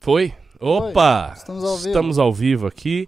Foi? Opa! Estamos ao vivo. Estamos ao vivo aqui.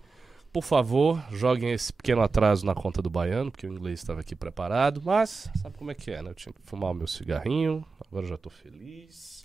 Por favor, joguem esse pequeno atraso na conta do baiano, porque o inglês estava aqui preparado, mas sabe como é que é, né? Eu tinha que fumar o meu cigarrinho, agora já tô feliz.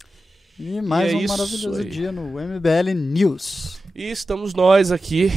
E mais E é um maravilhoso aí. dia no MBL News. E estamos nós aqui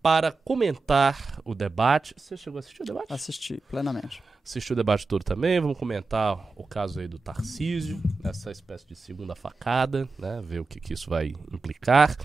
para comentar o debate. Você chegou a assistir o debate? Assisti plenamente. Assistiu o debate todo também. Vamos comentar o caso aí do Tarcísio, essa espécie de segunda facada, né? Ver o que, que isso vai implicar.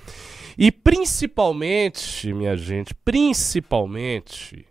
E principalmente, minha gente, principalmente,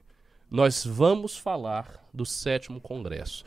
nós vamos falar do sétimo congresso.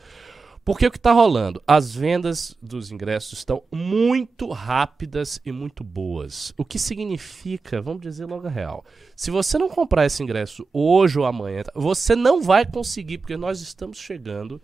Porque o que está rolando? As vendas dos ingressos estão muito rápidas e muito boas. O que significa, vamos dizer logo a real, se você não comprar esse ingresso hoje ou amanhã, tá? você não vai conseguir, porque nós estamos chegando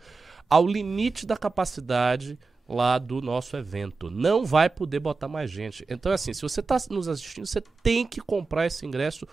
ao limite da capacidade lá do nosso evento. Não vai poder botar mais gente. Então, assim, se você está nos assistindo, você tem que comprar esse ingresso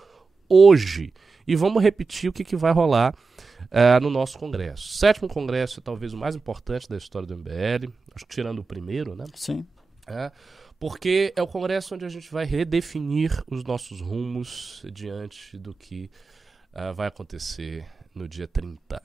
hoje. E vamos repetir o que, que vai rolar eh, no nosso congresso. Sétimo congresso é talvez o mais importante da história do MBL, acho que tirando o primeiro, né? Sim. É, porque é o congresso onde a gente vai redefinir os nossos rumos diante do que ah, vai acontecer no dia 30.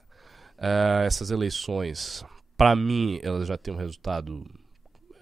Ah, essas eleições, para mim, elas já têm um resultado.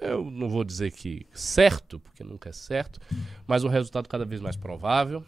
Eu não vou dizer que certo, porque nunca é certo, mas um resultado cada vez mais provável.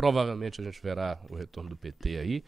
Provavelmente a gente verá o retorno do PT aí.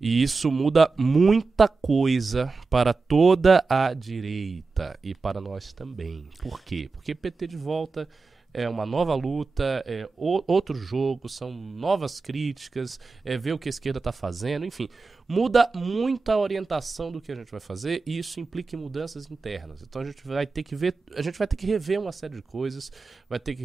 E isso muda muita coisa para toda a direita e para nós também. Por quê? Porque PT de volta é uma nova luta, é o- outro jogo, são novas críticas, é ver o que a esquerda está fazendo, enfim. Muda muito a orientação do que a gente vai fazer e isso implica em mudanças internas. Então a gente vai ter que ver, a gente vai ter que rever uma série de coisas, vai ter que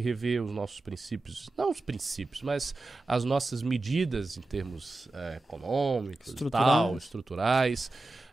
rever os nossos princípios, não os princípios, mas as nossas medidas em termos eh, econômicos, e Estruturais. tal, estruturais.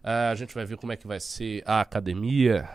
Ah, a gente vai ver como é que vai ser a academia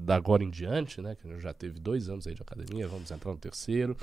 da agora em diante, né? Que já teve dois anos aí de academia, vamos entrar no terceiro.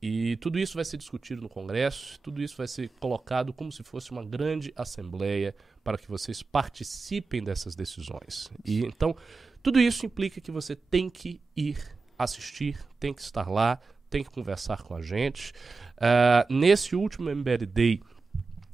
E tudo isso vai ser discutido no Congresso, tudo isso vai ser colocado como se fosse uma grande assembleia para que vocês participem dessas decisões. E então, tudo isso implica que você tem que ir assistir, tem que estar lá, tem que conversar com a gente. Ah, nesse último MBL Day,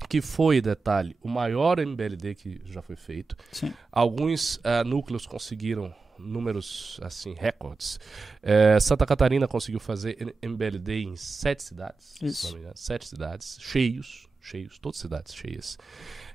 que foi, detalhe, o maior MBLD que já foi feito, Sim. Alguns ah, núcleos conseguiram números assim recordes. Eh, Santa Catarina conseguiu fazer MBLD em sete cidades, se Isso. não me engano, sete cidades cheios, cheios, todas cidades cheias.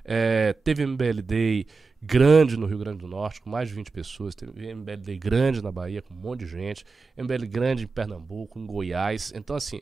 Eh, teve MBLD grande no Rio Grande do Norte com mais de 20 pessoas, teve MBLD grande na Bahia com um monte de gente, MBL grande em Pernambuco, em Goiás. Então assim,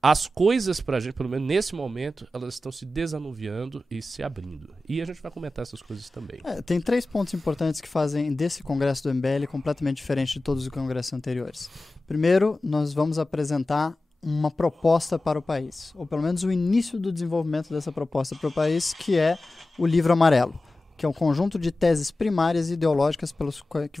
as coisas pra gente, pelo menos nesse momento, elas estão se desanuviando e se abrindo. E a gente vai comentar essas coisas também. É, tem três pontos importantes que fazem desse congresso do MBL completamente diferente de todos os congressos anteriores. Primeiro, nós vamos apresentar uma proposta para o país, ou pelo menos o início do desenvolvimento dessa proposta para o país, que é o livro amarelo, que é um conjunto de teses primárias e ideológicas pelos, que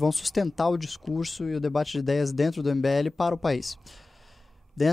vão sustentar o discurso e o debate de ideias dentro do MBL para o país.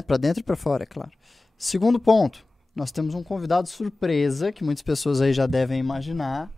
Para dentro e para fora, é claro. Segundo ponto, nós temos um convidado surpresa, que muitas pessoas aí já devem imaginar,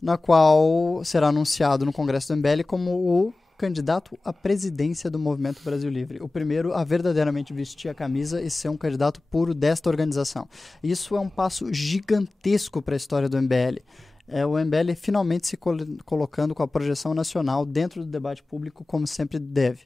na qual será anunciado no Congresso do MBL como o candidato à presidência do Movimento Brasil Livre. O primeiro a verdadeiramente vestir a camisa e ser um candidato puro desta organização. Isso é um passo gigantesco para a história do MBL. É o MBL finalmente se col- colocando com a projeção nacional dentro do debate público como sempre deve.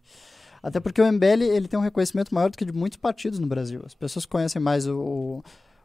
Até porque o MBL ele tem um reconhecimento maior do que de muitos partidos no Brasil. As pessoas conhecem mais o,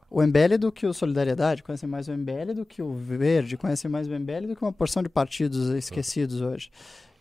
o MBL do que o Solidariedade, conhecem mais o MBL do que o Verde, conhecem mais o MBL do que uma porção de partidos esquecidos hoje.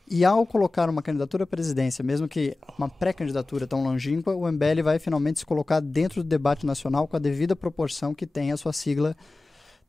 E ao colocar uma candidatura à presidência, mesmo que uma pré-candidatura tão longínqua, o MBL vai finalmente se colocar dentro do debate nacional com a devida proporção que tem a sua sigla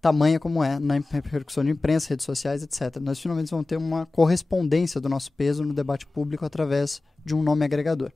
tamanha como é na repercussão de imprensa, redes sociais, etc. Nós finalmente vamos ter uma correspondência do nosso peso no debate público através de um nome agregador.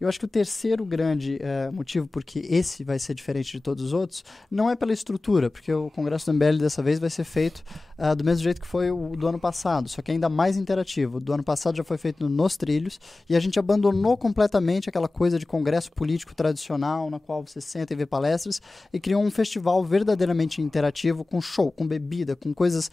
Eu acho que o terceiro grande eh, motivo porque esse vai ser diferente de todos os outros não é pela estrutura, porque o Congresso do MBL dessa vez vai ser feito ah, do mesmo jeito que foi o do ano passado, só que ainda mais interativo. O do ano passado já foi feito nos trilhos e a gente abandonou completamente aquela coisa de congresso político tradicional, na qual você senta e vê palestras, e criou um festival verdadeiramente interativo, com show, com bebida, com coisas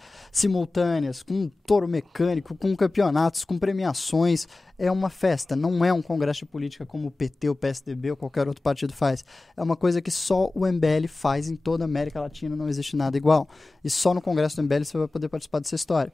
simultâneas, com touro mecânico, com campeonatos, com premiações. É uma festa, não é um congresso de política como o PT, o PSDB ou qualquer outro partido faz. É uma coisa que só o MBL faz em toda a América Latina, não existe nada igual. E só no Congresso do MBL você vai poder participar dessa história.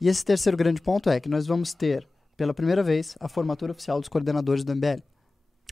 E esse terceiro grande ponto é que nós vamos ter, pela primeira vez, a formatura oficial dos coordenadores do MBL.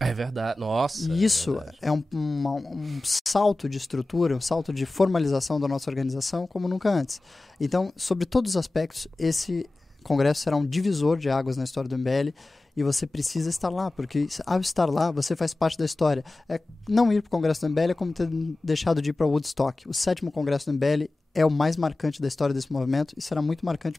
É verdade. Nossa. E isso é, é um, uma- um salto de estrutura, um salto de formalização da nossa organização como nunca antes. Então, sobre todos os aspectos, esse congresso será um divisor de águas na história do MBL e você precisa estar lá, porque ao estar lá, você faz parte da história. É, não ir para o congresso do MBL é como ter deixado de ir para Woodstock. O sétimo congresso do MBL é o mais marcante da história desse movimento e será muito marcante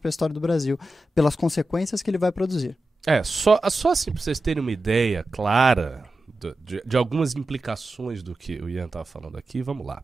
para a história do Brasil, pelas consequências que ele vai produzir. É, só, só assim pra vocês terem uma ideia clara do- de, de algumas implicações do que o Ian tava falando aqui, vamos lá.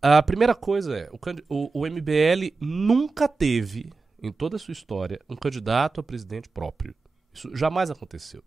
A primeira coisa é, o, o, o MBL nunca teve, em toda a sua história, um candidato a presidente próprio. Isso jamais aconteceu.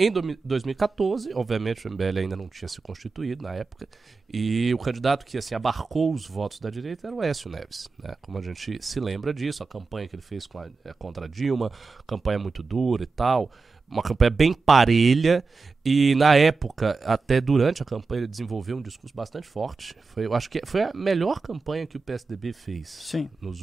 Em domi- 2014, obviamente o MBL ainda não tinha se constituído na época, e o candidato que assim abarcou os votos da direita era o Écio Neves. Né? Como a gente se lembra disso, a campanha que ele fez a- eh, contra a Dilma, campanha muito dura e tal, uma campanha bem parelha, e na época, até durante a campanha, ele desenvolveu um discurso bastante forte. Foi, eu acho que foi a melhor campanha que o PSDB fez Sim. nos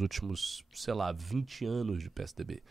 últimos, sei lá, 20 anos de PSDB.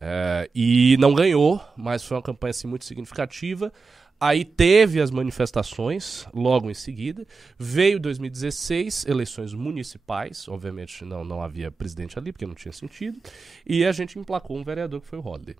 É, e não ganhou, mas foi uma campanha assim, muito significativa. Aí teve as manifestações logo em seguida. Veio 2016, eleições municipais. Obviamente não, não havia presidente ali, porque não tinha sentido. E a gente emplacou um vereador que foi o Rodley.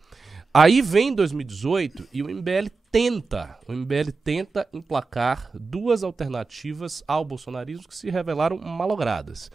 Aí vem 2018 e o MBL tenta, o MBL tenta emplacar duas alternativas ao bolsonarismo que se revelaram malogradas.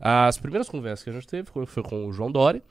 As primeiras conversas que a gente teve foi, com o João Dória,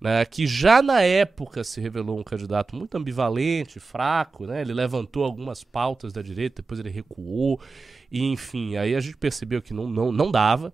né, que já na época se revelou um candidato muito ambivalente, fraco, né, ele levantou algumas pautas da direita, depois ele recuou, e enfim, aí a gente percebeu que não, não, não dava.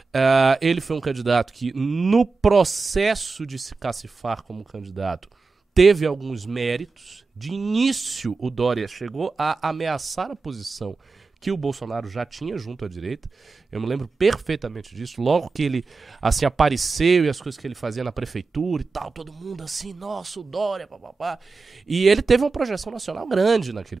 Ah, ele foi um candidato que, no processo de se cacifar como candidato, teve alguns méritos. De início, o Dória chegou a ameaçar a posição que o Bolsonaro já tinha junto à direita. Eu me lembro perfeitamente disso. Logo que ele assim apareceu e as coisas que ele fazia na prefeitura e tal, todo mundo assim, nossa, o Dória, papapá. E ele teve uma projeção nacional grande naquele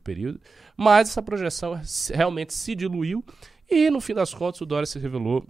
período, mas essa projeção realmente se diluiu e no fim das contas o Dória se revelou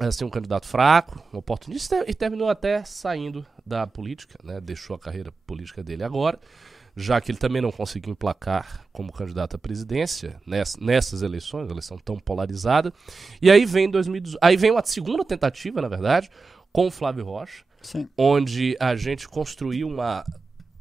assim, um candidato fraco, um oportunista e terminou até saindo da política, né? Deixou a carreira política dele agora, já que ele também não conseguiu emplacar como candidato à presidência ness- nessas eleições, eleição tão polarizada. E aí vem 2018, aí vem uma segunda tentativa, na verdade, com o Flávio Rocha, Sim. onde a gente construiu uma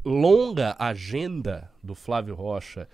longa agenda do Flávio Rocha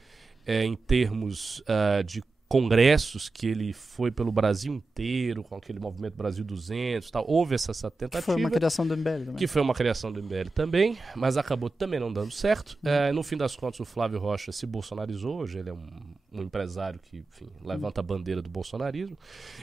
eh, em termos ah, de congressos que ele foi pelo Brasil inteiro com aquele movimento Brasil 200 e tal. Houve essa, essa Que tentativa. foi uma criação do MBL também. Que foi uma criação do MBL também, mas acabou também não dando certo. É, no fim das contas, o Flávio Rocha se bolsonarizou. Hoje ele é um, um empresário que enfim, levanta a bandeira do bolsonarismo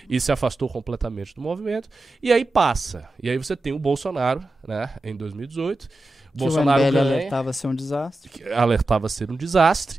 e se afastou completamente do movimento. E aí passa. E aí você tem o Bolsonaro, né, em 2018. que Bolsonaro o MBL ganha, alertava ser um desastre. que alertava ser um desastre.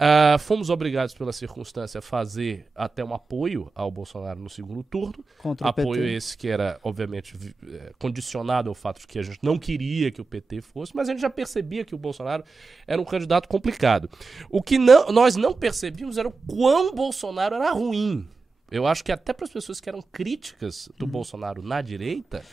Ah, fomos obrigados pela circunstância a fazer até um apoio ao Bolsonaro no segundo turno. Contra o Apoio esse que era, obviamente, vi- eh, condicionado ao fato de que a gente não queria que o PT fosse, mas a gente já percebia que o Bolsonaro era um candidato complicado. O que não- nós não percebíamos era o quão Bolsonaro era ruim. Eu acho que até para as pessoas que eram críticas do Bolsonaro na direita,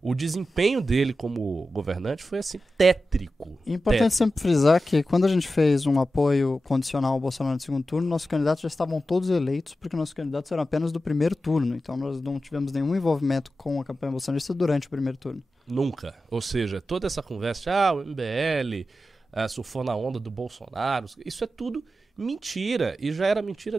o desempenho dele como governante foi assim tétrico. Importante sempre frisar que quando a gente fez um apoio condicional ao Bolsonaro no segundo turno, nossos candidatos já estavam todos eleitos, porque nossos candidatos eram apenas do primeiro turno. Então nós não tivemos nenhum envolvimento com a campanha bolsonarista durante o primeiro turno. Nunca. Ou seja, toda essa conversa, ah, o MBL ah, surfou na onda do Bolsonaro, isso é tudo mentira. E já era mentira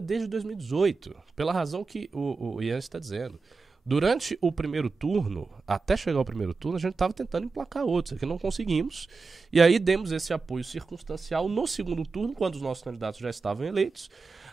desde 2018, pela razão que o, o Ian está dizendo. Durante o primeiro turno, até chegar ao primeiro turno, a gente estava tentando emplacar outros, que não conseguimos. E aí demos esse apoio circunstancial no segundo turno, quando os nossos candidatos já estavam eleitos.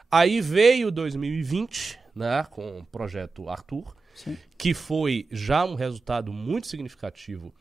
Aí veio 2020, né, com o projeto Arthur, Sim. que foi já um resultado muito significativo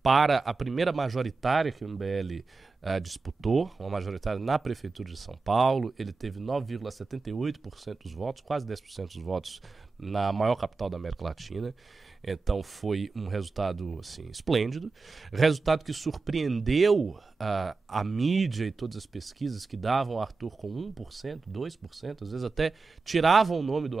para a primeira majoritária que o MBL eh, disputou, uma majoritária na Prefeitura de São Paulo. Ele teve 9,78% dos votos, quase 10% dos votos na maior capital da América Latina. Então foi um resultado assim esplêndido, resultado que surpreendeu a, a mídia e todas as pesquisas que davam Arthur com 1%, 2%, às vezes até tiravam o nome do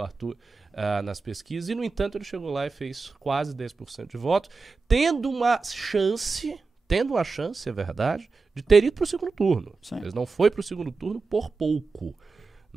Arthur uh, nas pesquisas, e no entanto ele chegou lá e fez quase 10% de voto, tendo uma chance, tendo uma chance, é verdade, de ter ido para o segundo turno. Sim. Mas não foi para o segundo turno por pouco.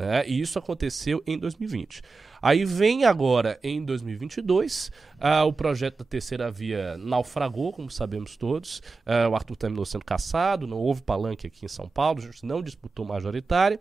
Né? E isso aconteceu em 2020. Aí vem agora, em 2022, uh, o projeto da terceira via naufragou, como sabemos todos. Uh, o Arthur terminou sendo caçado, não houve palanque aqui em São Paulo, a gente não disputou majoritária.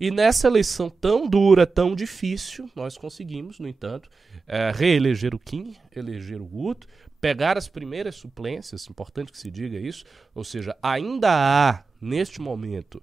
E nessa eleição tão dura, tão difícil, nós conseguimos, no entanto, uh, reeleger o Kim, eleger o Guto, pegar as primeiras suplências, importante que se diga isso, ou seja, ainda há, neste momento,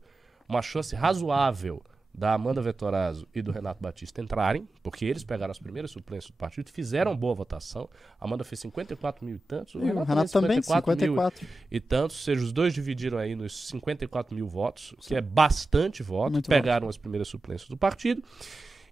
uma chance razoável da Amanda Vettorazzo e do Renato Batista entrarem, porque eles pegaram as primeiras suplências do partido, fizeram boa votação. A Amanda fez 54 mil e tantos, o Renato, o Renato também, 54, 54 mil e tantos, ou seja, os dois dividiram aí nos 54 mil votos, que é bastante voto, Muito pegaram as primeiras suplências do partido.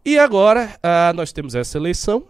E agora uh, nós temos essa eleição,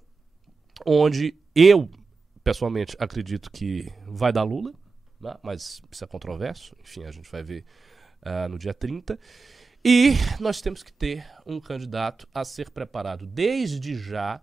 onde eu, pessoalmente, acredito que vai dar Lula, né? mas isso é controverso, enfim, a gente vai ver uh, no dia 30. E nós temos que ter um candidato a ser preparado desde já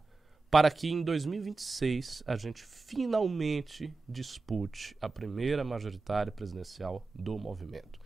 para que em 2026 a gente finalmente dispute a primeira majoritária presidencial do movimento.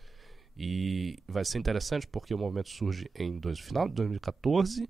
E vai ser interessante porque o movimento surge em dois, final de 2014,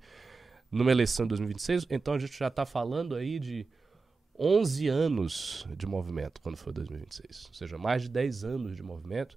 numa eleição de 2026, então a gente já está falando aí de 11 anos de movimento quando foi 2026, ou seja, mais de 10 anos de movimento.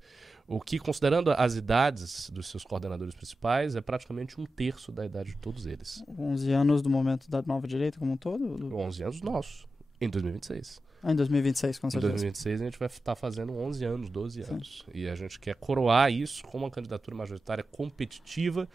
O que, considerando as idades dos seus coordenadores principais, é praticamente um terço da idade de todos eles. 11 anos do momento da nova direita como um todo? 11 anos nossos, em 2026. Ah, em 2026, com certeza. Em 2026 a gente vai estar tá fazendo 11 anos, 12 Sim. anos. E a gente quer coroar isso com uma candidatura majoritária competitiva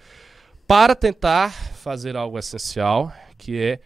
para tentar fazer algo essencial, que é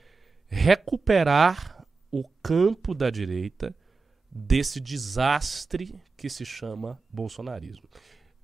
recuperar o campo da direita desse desastre que se chama bolsonarismo.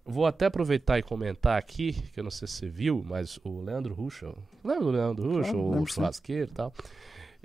Vou até aproveitar e comentar aqui, que eu não sei se você viu, mas o Leandro Ruschel, lembra do Leandro Ruschel, claro, o churrasqueiro e tal?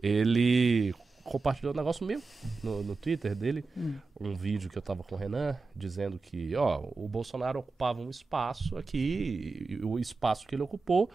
Ele compartilhou um negócio meu no, no Twitter dele, hum. um vídeo que eu tava com o Renan, dizendo que, ó, o Bolsonaro ocupava um espaço aqui, e o espaço que ele ocupou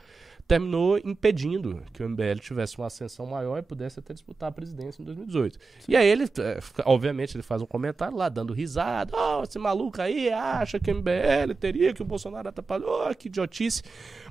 terminou impedindo que o MBL tivesse uma ascensão maior e pudesse até disputar a presidência em 2018. Sim. E aí ele, é, obviamente, ele faz um comentário lá, dando risada, ó, oh, esse maluco aí acha que o MBL teria, que o Bolsonaro atrapalhou, oh, que idiotice.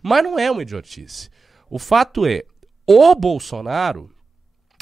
Mas não é uma idiotice. O fato é, o Bolsonaro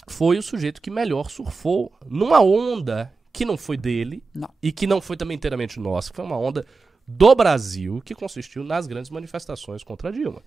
foi o sujeito que melhor surfou numa onda que não foi dele não. e que não foi também inteiramente nossa, que foi uma onda do Brasil que consistiu nas grandes manifestações contra Dilma.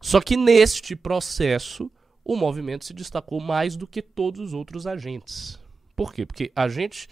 Só que neste processo o movimento se destacou mais do que todos os outros agentes. Por quê? Porque a gente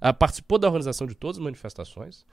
ah, participou da organização de todas as manifestações,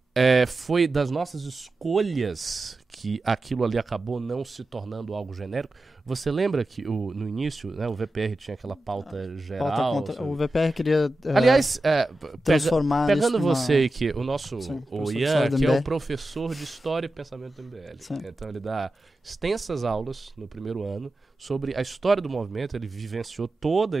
é, foi das nossas escolhas que aquilo ali acabou não se tornando algo genérico. Você lembra que o, no início né, o VPR tinha aquela pauta ah, geral? Pauta contra, o VPR queria. É, Aliás, é, transformar. Pega, pegando você numa... aqui, o nosso Sim, o Ian, que é o professor de História e Pensamento do MBL. Sim. Então ele dá extensas aulas no primeiro ano sobre a história do movimento. Ele vivenciou toda a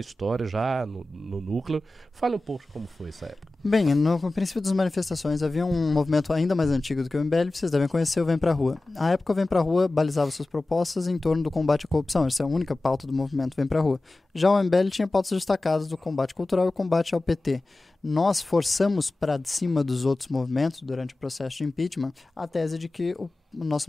história já no, no núcleo. Fale um pouco como foi essa época. Bem, no princípio das manifestações havia um movimento ainda mais antigo do que o MBL. Vocês devem conhecer o Vem Pra Rua. A época, Vem Pra Rua balizava suas propostas em torno do combate à corrupção. Essa é a única pauta do movimento Vem Pra Rua. Já o MBL tinha pautas destacadas do combate cultural e o combate ao PT. Nós forçamos para cima dos outros movimentos durante o processo de impeachment a tese de que o nossas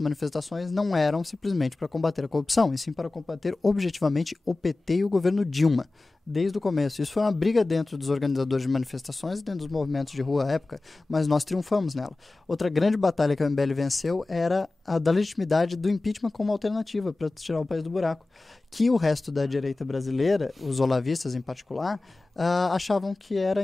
manifestações não eram simplesmente para combater a corrupção, e sim para combater objetivamente o PT e o governo Dilma desde o começo. Isso foi uma briga dentro dos organizadores de manifestações e dentro dos movimentos de rua à época, mas nós triunfamos nela. Outra grande batalha que a MBL venceu era a da legitimidade do impeachment como alternativa para tirar o país do buraco, que o resto da direita brasileira, os olavistas em particular, uh, achavam que era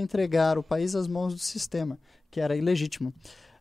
entregar o país às mãos do sistema, que era ilegítimo.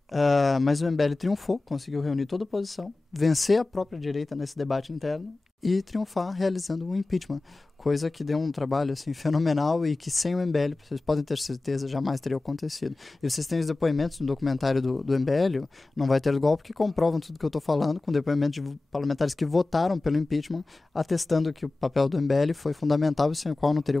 Uh, mas o MBL triunfou, conseguiu reunir toda a oposição, vencer a própria direita nesse debate interno e triunfar realizando um impeachment coisa que deu um trabalho assim fenomenal e que sem o MBL, vocês podem ter certeza, jamais teria acontecido. E vocês têm os depoimentos no documentário do, do MBL, não vai ter golpe, que comprovam tudo que eu estou falando, com depoimentos de parlamentares que votaram pelo impeachment, atestando que o papel do MBL foi fundamental e sem o qual não teria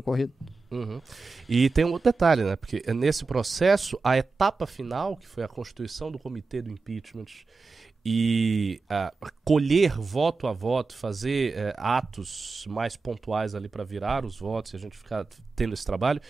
ocorrido. Uhum. E tem um outro detalhe, né? Porque nesse processo, a etapa final, que foi a constituição do comitê do impeachment, e uh, colher voto a voto, fazer uh, atos mais pontuais ali para virar os votos e a gente ficar tendo esse trabalho,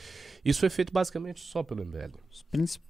isso foi feito basicamente só pelo MBL.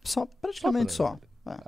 Só, praticamente só. só. É.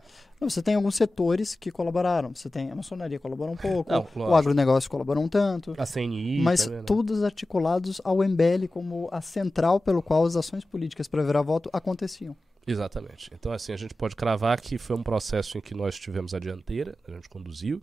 Você tem alguns setores que colaboraram. Você tem a maçonaria colaborou um pouco, Não, o agronegócio colaborou um tanto. A CNI. Mas também, né? todos articulados ao MBL como a central pelo qual as ações políticas para virar voto aconteciam. Exatamente. Então, assim, a gente pode cravar que foi um processo em que nós tivemos a dianteira, a gente conduziu,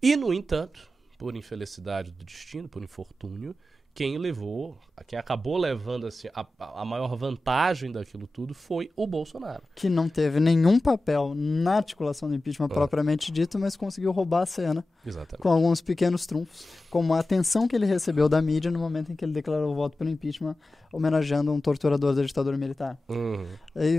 e, no entanto, por infelicidade do destino, por infortúnio, quem levou, quem acabou levando assim, a, a maior vantagem daquilo tudo foi o Bolsonaro. Que não teve nenhum papel na articulação do impeachment ah. propriamente dito, mas conseguiu roubar a cena. Exatamente. Com alguns pequenos trunfos, como a atenção que ele recebeu da mídia no momento em que ele declarou o voto pelo impeachment, homenageando um torturador da ditadura militar. Uhum. E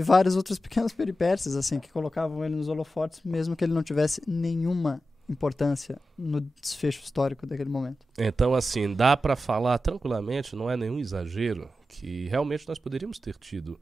vários outros pequenos peripécias, assim, que colocavam ele nos holofotes, mesmo que ele não tivesse nenhuma importância no desfecho histórico daquele momento. Então, assim, dá para falar tranquilamente, não é nenhum exagero, que realmente nós poderíamos ter tido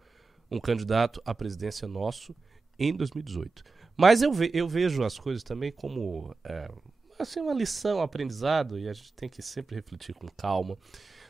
um candidato à presidência nosso em 2018. Mas eu, ve eu vejo as coisas também como é, assim, uma lição, um aprendizado, e a gente tem que sempre refletir com calma.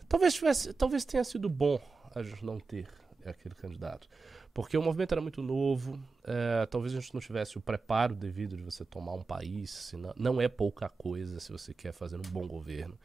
Talvez, tivesse, talvez tenha sido bom a gente não ter aquele candidato. Porque o movimento era muito novo, é, talvez a gente não tivesse o preparo devido de você tomar um país, não, não é pouca coisa se você quer fazer um bom governo.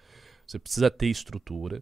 Você precisa ter estrutura.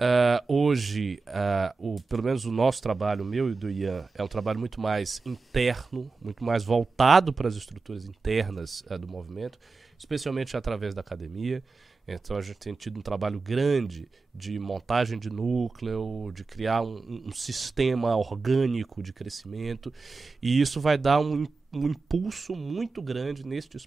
Uh, hoje, uh, o, pelo menos o nosso trabalho, o meu e do Ian, é um trabalho muito mais interno, muito mais voltado para as estruturas internas do movimento, especialmente através da academia. Então a gente tem tido um trabalho grande de montagem de núcleo, de criar um, um sistema orgânico de crescimento, e isso vai dar um, um impulso muito grande nestes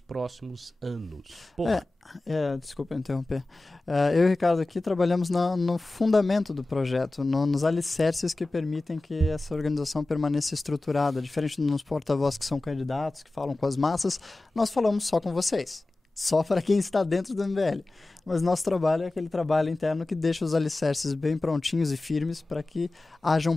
próximos anos. É, é, desculpa interromper. É, eu e o Ricardo aqui trabalhamos no, no fundamento do projeto, no, nos alicerces que permitem que essa organização permaneça estruturada. Diferente dos porta-vozes que são candidatos, que falam com as massas, nós falamos só com vocês só para quem está dentro do MBL. Mas nosso trabalho é aquele trabalho interno que deixa os alicerces bem prontinhos e firmes para que haja um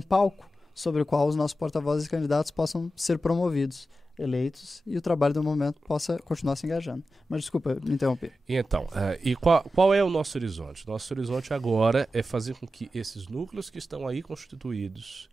palco sobre o qual os nossos porta-vozes e candidatos possam ser promovidos, eleitos e o trabalho do momento possa continuar se engajando. Mas desculpa me interromper. Então, uh, e qual, qual é o nosso horizonte? Nosso horizonte agora é fazer com que esses núcleos que estão aí constituídos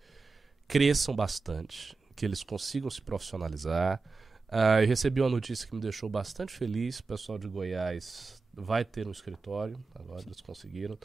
cresçam bastante, que eles consigam se profissionalizar, Uh, eu recebi uma notícia que me deixou bastante feliz. O pessoal de Goiás vai ter um escritório, agora eles conseguiram.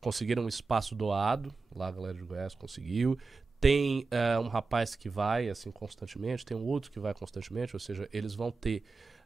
Conseguiram um espaço doado, lá a galera de Goiás conseguiu. Tem uh, um rapaz que vai assim constantemente, tem um outro que vai constantemente, ou seja, eles vão ter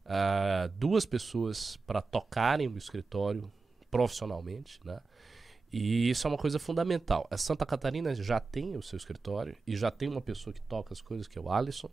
uh, duas pessoas para tocarem o escritório profissionalmente, né? E isso é uma coisa fundamental. A Santa Catarina já tem o seu escritório e já tem uma pessoa que toca as coisas, que é o Alisson.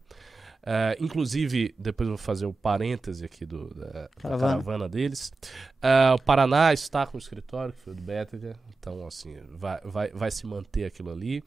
Uh, inclusive, depois eu vou fazer o parêntese aqui do, da, caravana. da caravana deles. Uh, o Paraná está com o escritório, que foi o do Bétega, então, assim, vai, vai, vai se manter aquilo ali.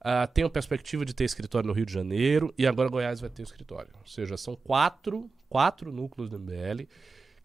Uh, tem a perspectiva de ter escritório no Rio de Janeiro e agora Goiás vai ter o escritório. Ou seja, são quatro, quatro núcleos do MBL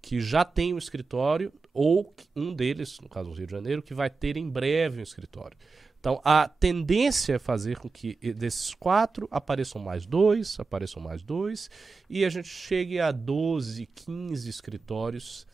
que já tem um escritório, ou um deles, no caso do Rio de Janeiro, que vai ter em breve um escritório. Então, a tendência é fazer com que desses quatro apareçam mais dois, apareçam mais dois, e a gente chegue a 12, 15 escritórios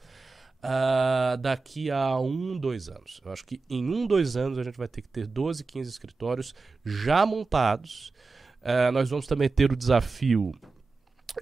uh, daqui a um, dois anos. Eu acho que em um, dois anos a gente vai ter que ter 12, 15 escritórios já montados. Uh, nós vamos também ter o desafio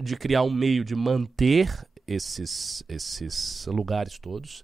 de criar um meio de manter esses, esses lugares todos.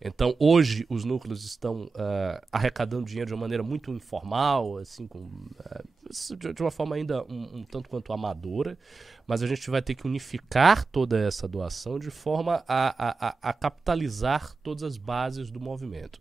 Então, hoje, os núcleos estão uh, arrecadando dinheiro de uma maneira muito informal, assim, com, uh, de, uma forma ainda um, um, tanto quanto amadora, mas a gente vai ter que unificar toda essa doação de forma a, a, a capitalizar todas as bases do movimento.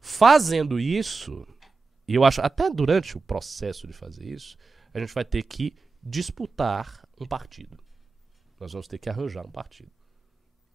Fazendo isso, e eu acho até durante o processo de fazer isso, a gente vai ter que disputar um partido. Nós vamos ter que arranjar um partido.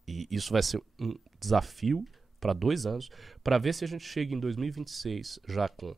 E isso vai ser um desafio para dois anos, para ver se a gente chega em 2026 já com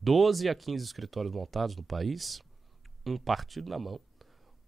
12 a 15 escritórios montados no país, um partido na mão,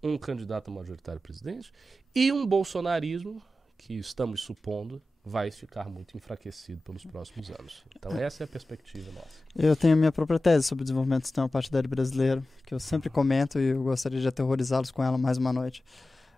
um candidato majoritário presidente e um bolsonarismo que estamos supondo vai ficar muito enfraquecido pelos próximos anos. Então essa é a perspectiva nossa. Eu tenho a minha própria tese sobre o desenvolvimento do sistema partidário brasileiro, que eu sempre comento e eu gostaria de aterrorizá-los com ela mais uma noite.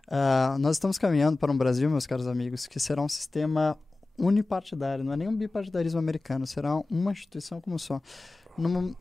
Uh, nós estamos caminhando para um Brasil, meus caros amigos, que será um sistema unipartidário, não é nem um bipartidarismo americano, será uma instituição como só. Numa,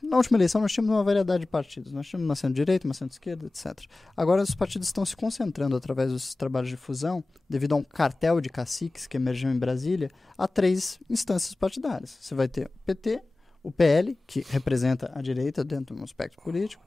na última eleição nós tínhamos uma variedade de partidos, nós tínhamos uma centro-direita, uma centro-esquerda, etc. Agora os partidos estão se concentrando através dos trabalhos de fusão, devido a um cartel de caciques que emergiu em Brasília, a três instâncias partidárias. Você vai ter o PT, o PL, que representa a direita dentro de um aspecto político,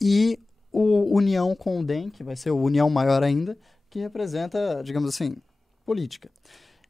e o União com o DEM, que vai ser o União maior ainda, que representa, digamos assim, política.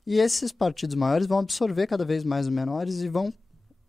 E esses partidos maiores vão absorver cada vez mais os menores e vão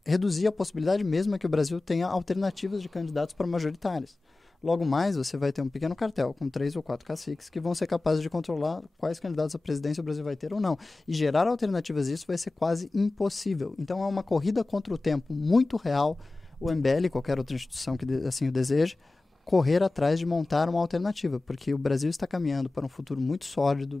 reduzir a possibilidade mesmo que o Brasil tenha alternativas de candidatos para majoritários. Logo mais, você vai ter um pequeno cartel com três ou quatro caciques que vão ser capazes de controlar quais candidatos à presidência o Brasil vai ter ou não. E gerar alternativas a isso vai ser quase impossível. Então é uma corrida contra o tempo muito real. O MBL, qualquer outra instituição que assim o deseje, correr atrás de montar uma alternativa, porque o Brasil está caminhando para um futuro muito sólido,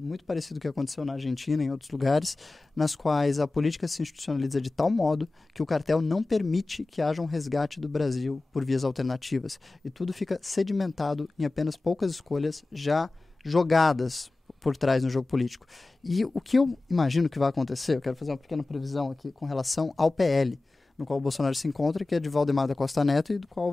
muito parecido com o que aconteceu na Argentina e em outros lugares, nas quais a política se institucionaliza de tal modo que o cartel não permite que haja um resgate do Brasil por vias alternativas. E tudo fica sedimentado em apenas poucas escolhas já jogadas por trás no jogo político. E o que eu imagino que vai acontecer, eu quero fazer uma pequena previsão aqui com relação ao PL no qual o Bolsonaro se encontra, que é de Valdemar da Costa Neto, e do qual o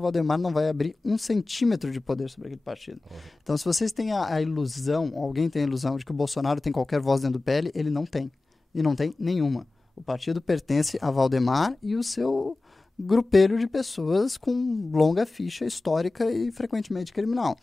Valdemar não vai abrir um centímetro de poder sobre aquele partido. Uhum. Então, se vocês têm a, a, ilusão, alguém tem a ilusão de que o Bolsonaro tem qualquer voz dentro do PL, ele não tem. E não tem nenhuma. O partido pertence a Valdemar e o seu grupelho de pessoas com longa ficha histórica e frequentemente criminal.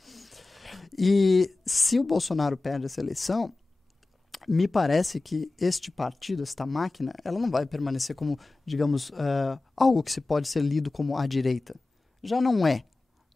E se o Bolsonaro perde essa eleição, me parece que este partido, esta máquina, ela não vai permanecer como, digamos, uh, algo que se pode ser lido como a direita. Já não é,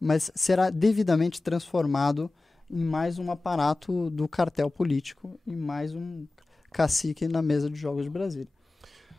mas será devidamente transformado em mais um aparato do cartel político, em mais um cacique na mesa de jogos de Brasília.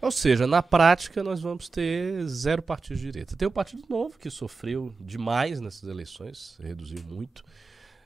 Ou seja, na prática nós vamos ter zero partido de direita. Tem o Partido Novo, que sofreu demais nessas eleições, reduziu muito.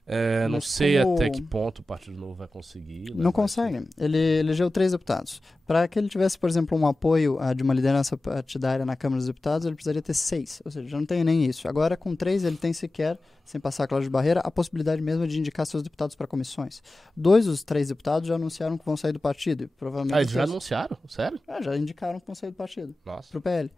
É, não sei como... até que ponto o Partido Novo vai conseguir. Não consegue. Ele elegeu três deputados. Para que ele tivesse, por exemplo, um apoio uh, de uma liderança partidária na Câmara dos Deputados, ele precisaria ter seis. Ou seja, já não tem nem isso. Agora, com três, ele tem sequer, sem passar a cláusula de barreira, a possibilidade mesmo de indicar seus deputados para comissões. Dois dos três deputados já anunciaram que vão sair do partido. E provavelmente ah, eles já anunciaram? Sério? É, já indicaram que vão sair do partido. Nossa. Para o PL.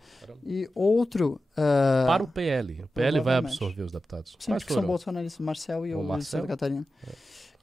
Caramba. E outro. Uh, para o PL. O PL vai absorver os deputados. Sim, que são bolsonaristas, Marcel e o, o Santa Catarina. É.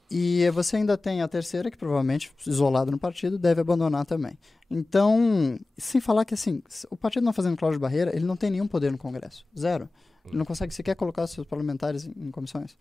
E você ainda tem a terceira, que provavelmente, isolado no partido, deve abandonar também. Então, sem falar que, assim, o partido não fazendo cláusula de barreira, ele não tem nenhum poder no Congresso. Zero. Ele não consegue sequer colocar seus parlamentares em, em comissões.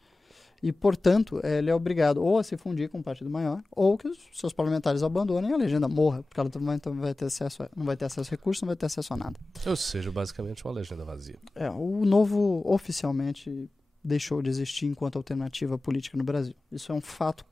E, portanto, ele é obrigado ou a se fundir com um partido maior, ou que os seus parlamentares abandonem e a legenda morra, porque ela também não vai ter acesso a, não vai ter acesso a recursos, não vai ter acesso a nada. Ou seja, basicamente uma legenda vazia. É, o novo oficialmente deixou de existir enquanto alternativa política no Brasil. Isso é um fato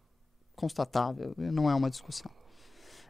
constatável, não é uma discussão.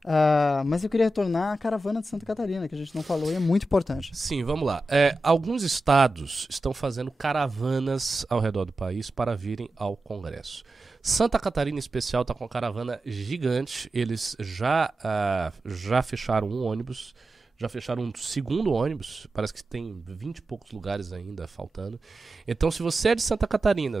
Uh, mas eu queria retornar à caravana de Santa Catarina, que a gente não falou e é muito importante. Sim, vamos lá. É, alguns estados estão fazendo caravanas ao redor do país para virem ao Congresso. Santa Catarina, em especial, está com uma caravana gigante. Eles já, uh, já fecharam um ônibus já fecharam um segundo ônibus, parece que tem 20 e poucos lugares ainda faltando. Então, se você é de Santa Catarina,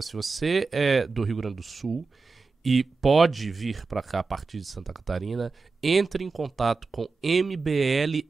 se você é do Rio Grande do Sul e pode vir para cá a partir de Santa Catarina, entre em contato com MBLSC,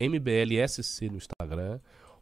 MBLSC no Instagram,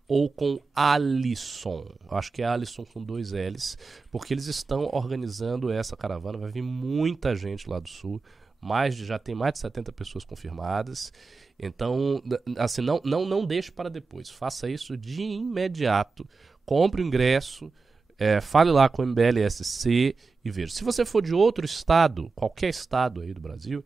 ou com Alisson. Acho que é Alisson com dois L's, porque eles estão organizando essa caravana. Vai vir muita gente lá do sul mais de, já tem mais de 70 pessoas confirmadas. Então, assim, não, não, não deixe para depois. Faça isso de imediato. Compre o ingresso, é, fale lá com o MBLSC e veja. Se você for de outro estado, qualquer estado aí do Brasil,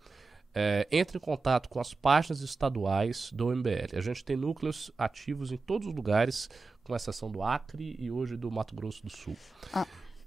é, entre em contato com as páginas estaduais do MBL. A gente tem núcleos ativos em todos os lugares, com exceção do Acre e hoje do Mato Grosso do Sul. Ah,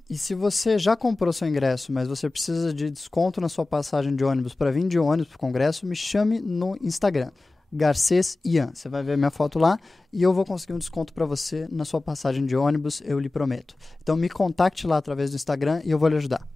E se você já comprou seu ingresso, mas você precisa de desconto na sua passagem de ônibus para vir de ônibus para o congresso, me chame no Instagram. Garcês Ian. Você vai ver minha foto lá e eu vou conseguir um desconto para você na sua passagem de ônibus, eu lhe prometo. Então me contacte lá através do Instagram e eu vou lhe ajudar.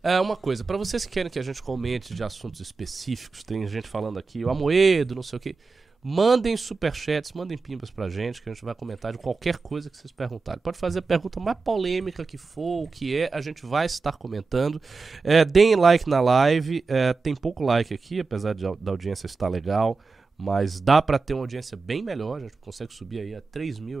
É uma coisa, para vocês que querem que a gente comente de assuntos específicos, tem gente falando aqui, o Amoedo, não sei o quê. Mandem superchats, mandem pimbas pra gente, que a gente vai comentar de qualquer coisa que vocês perguntarem. Pode fazer a pergunta mais polêmica que for, o que é, a gente vai estar comentando. É, deem like na live, é, tem pouco like aqui, apesar de, da audiência estar legal. Mas dá para ter uma audiência bem melhor, a gente consegue subir aí a 3 mil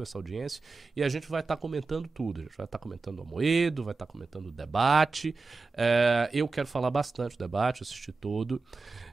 essa audiência. E a gente vai estar tá comentando tudo. A gente vai estar tá comentando o Amoedo, vai estar tá comentando o debate. É, eu quero falar bastante do debate, assistir todo.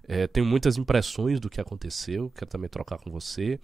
É, tenho muitas impressões do que aconteceu, quero também trocar com você.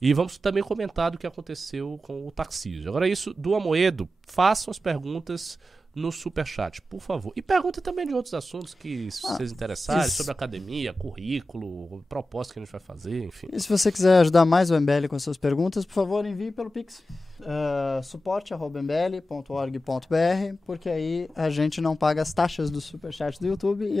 E vamos também comentar do que aconteceu com o Tarcísio. Agora, isso do Amoedo, façam as perguntas no superchat, por favor. E pergunta também de outros assuntos que ah, vocês interessarem, isso. sobre academia, currículo, proposta que a gente vai fazer, enfim. E se você quiser ajudar mais o MBL com suas perguntas, por favor, envie pelo Pix. Uh, suporte.mbl.org.br, porque aí a gente não paga as taxas do superchat do YouTube e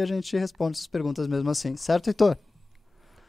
a gente responde essas perguntas mesmo assim. Certo, Heitor?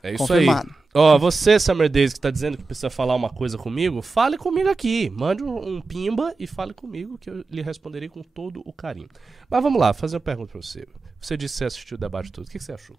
É isso Confirmado. aí. Ó, você, Summer Days, que tá dizendo que precisa falar uma coisa comigo, fale comigo aqui. Mande um, um, pimba e fale comigo que eu lhe responderei com todo o carinho. Mas vamos lá, fazer uma pergunta pra você. Você disse que você assistiu o debate todo. O que, que você achou?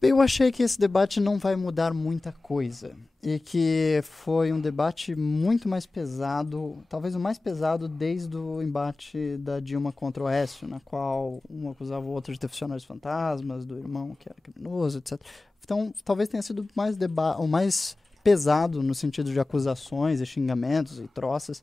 Eu achei que esse debate não vai mudar muita coisa e que foi um debate muito mais pesado, talvez o mais pesado desde o embate da Dilma contra o Écio, na qual um acusava o outro de ter funcionários fantasmas, do irmão que era criminoso, etc. Então, talvez tenha sido mais o mais pesado no sentido de acusações e xingamentos e troças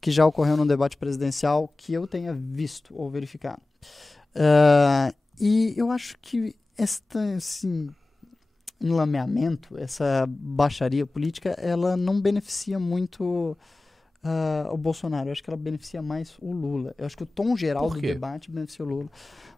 que já ocorreu no debate presidencial que eu tenha visto ou verificado. Uh, e eu acho que esta, assim, enlameamento, essa baixaria política, ela não beneficia muito uh, o Bolsonaro. Eu acho que ela beneficia mais o Lula. Eu acho que o tom geral do debate beneficia o Lula.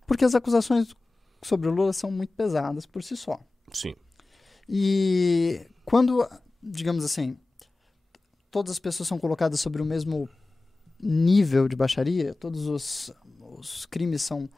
Porque as acusações sobre o Lula são muito pesadas por si só. Sim. E quando, digamos assim, todas as pessoas são colocadas sobre o mesmo nível de baixaria, todos os, os crimes são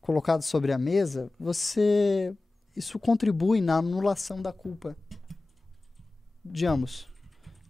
colocado sobre a mesa, você isso contribui na anulação da culpa de ambos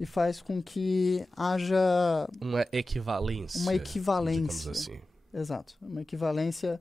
e faz com que haja uma equivalência, uma equivalência, assim. exato, uma equivalência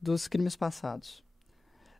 dos crimes passados.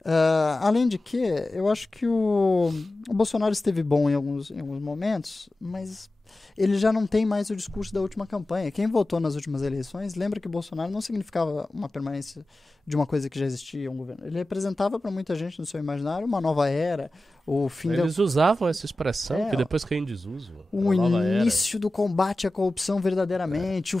Uh, além de que, eu acho que o, o Bolsonaro esteve bom em alguns, em alguns momentos, mas ele já não tem mais o discurso da última campanha. Quem votou nas últimas eleições lembra que Bolsonaro não significava uma permanência de uma coisa que já existia um governo. Ele representava para muita gente no seu imaginário uma nova era, o fim Eles da... usavam essa expressão é, que depois caiu em desuso. O início era. do combate à corrupção verdadeiramente, é. o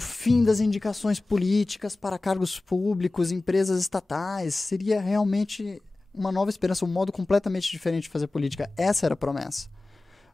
fim das indicações políticas para cargos públicos, empresas estatais, seria realmente uma nova esperança, um modo completamente diferente de fazer política. Essa era a promessa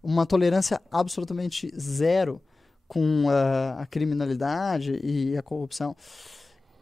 uma tolerância absolutamente zero com a, a criminalidade e a corrupção.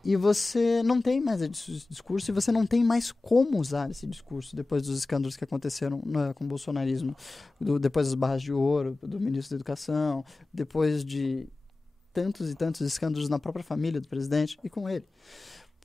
E você não tem mais esse discurso e você não tem mais como usar esse discurso depois dos escândalos que aconteceram né, com o bolsonarismo, do, depois das barras de ouro do ministro da Educação, depois de tantos e tantos escândalos na própria família do presidente e com ele.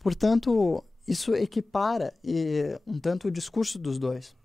Portanto, isso equipara e, um tanto o discurso dos dois.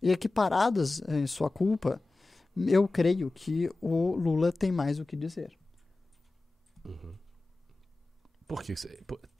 E equiparados em sua culpa, eu creio que o Lula tem mais o que dizer. Uhum. Por que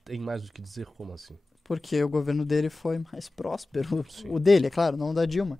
tem mais o que dizer? Como assim? Porque o governo dele foi mais próspero. Sim. O dele, é claro, não o da Dilma.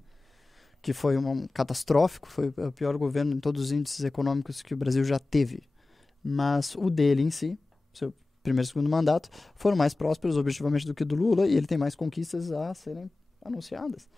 Que foi um catastrófico, foi o pior governo em todos os índices econômicos que o Brasil já teve. Mas o dele em si, seu primeiro e segundo mandato, foram mais prósperos objetivamente do que do Lula e ele tem mais conquistas a serem anunciadas.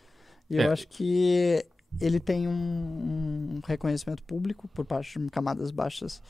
E é. eu acho que ele tem um, um, reconhecimento público por parte de camadas baixas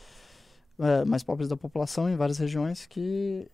uh, mais pobres da população em várias regiões que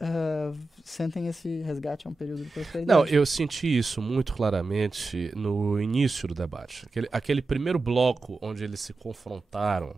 uh, sentem esse resgate a um período de prosperidade. Não, eu senti isso muito claramente no início do debate. Aquele, aquele primeiro bloco onde eles se confrontaram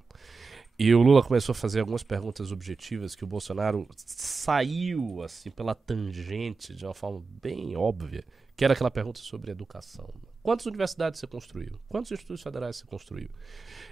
e o Lula começou a fazer algumas perguntas objetivas que o Bolsonaro saiu assim pela tangente de uma forma bem óbvia, que era aquela pergunta sobre educação. Quantas universidades você construiu? Quantos institutos federais você construiu?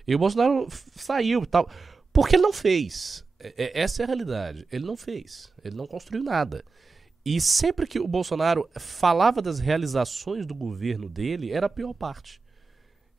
E o Bolsonaro saiu tal. Porque ele não fez. É, é, essa é a realidade. Ele não fez. Ele não construiu nada. E sempre que o Bolsonaro falava das realizações do governo dele, era a pior parte.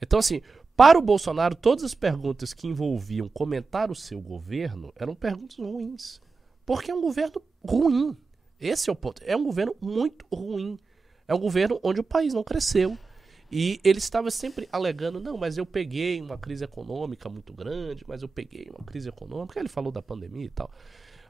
Então, assim, para o Bolsonaro, todas as perguntas que envolviam comentar o seu governo eram perguntas ruins. Porque é um governo ruim. Esse é o ponto. É um governo muito ruim. É um governo onde o país não cresceu. E ele estava sempre alegando, não, mas eu peguei uma crise econômica muito grande, mas eu peguei uma crise econômica. Ele falou da pandemia e tal.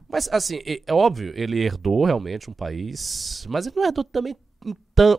Mas, assim, é, é óbvio, ele herdou realmente um país, mas ele não herdou também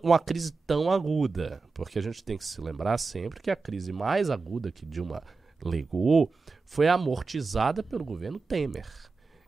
uma crise tão aguda. Porque a gente tem que se lembrar sempre que a crise mais aguda que Dilma legou foi amortizada pelo governo Temer.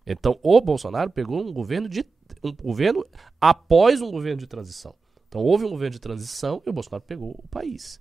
Então, o Bolsonaro pegou um governo de um governo após um governo de transição. Então houve um governo de transição e o Bolsonaro pegou o país.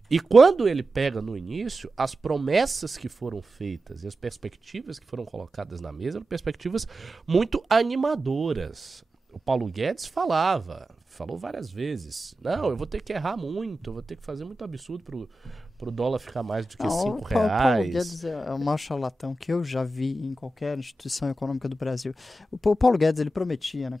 E quando ele pega no início, as promessas que foram feitas e as perspectivas que foram colocadas na mesa eram perspectivas muito animadoras. O Paulo Guedes falava, falou várias vezes, não, eu vou ter que errar muito, vou ter que fazer muito absurdo pro, pro dólar ficar mais do que 5 reais. O Paulo Guedes é, é o maior charlatão que eu já vi em qualquer instituição econômica do Brasil. O, o Paulo Guedes, ele prometia, né,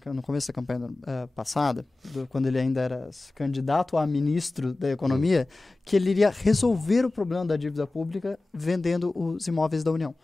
no começo da campanha uh, passada, do, quando ele ainda era candidato a ministro da economia, hum. que ele iria resolver o problema da dívida pública vendendo os imóveis da União.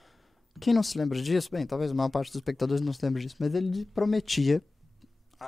Quem não se lembra disso? Bem, talvez a maior parte dos espectadores não se lembre disso, mas ele prometia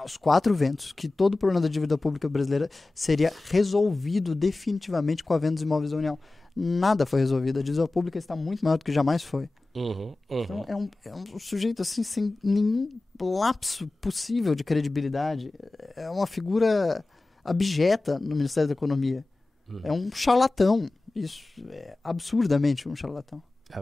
aos quatro ventos que todo o problema da dívida pública brasileira seria resolvido definitivamente com a venda dos imóveis da União. Nada foi resolvido. A dívida pública está muito maior do que jamais foi. Uhum, uhum. Então é um, é um sujeito assim sem nenhum lapso possível de credibilidade. É uma figura abjeta no Ministério da Economia. Uhum. É um charlatão. Isso é absurdamente um charlatão. É,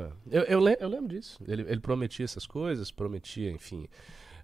eu, eu, eu, lembro disso. Ele, ele prometia essas coisas, prometia, enfim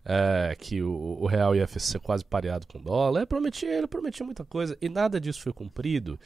é, que o, o, real ia ser quase pareado com o dólar. Ele prometia, ele prometia muita coisa e nada disso foi cumprido.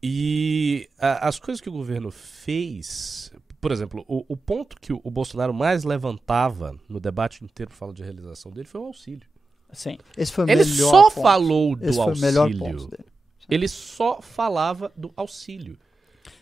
E a, as coisas que o governo fez, por exemplo, o, o ponto que o, o, Bolsonaro mais levantava no debate inteiro fala de realização dele foi o auxílio. Sim. Esse foi o ele melhor só ponto. falou do Esse auxílio. Foi o melhor ponto dele. Ele só falava do auxílio.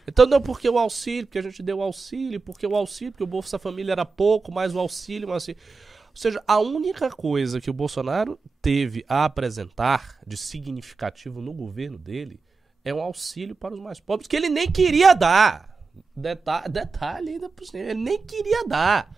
Então não porque o auxílio, porque a gente deu o auxílio, porque o auxílio, porque o Bolsa Família era pouco, mais o auxílio, mas assim. Ou seja, a única coisa que o Bolsonaro teve a apresentar de significativo no governo dele é um auxílio para os mais pobres, que ele nem queria dar. Detalhe, detalhe ainda por cima, ele nem queria dar.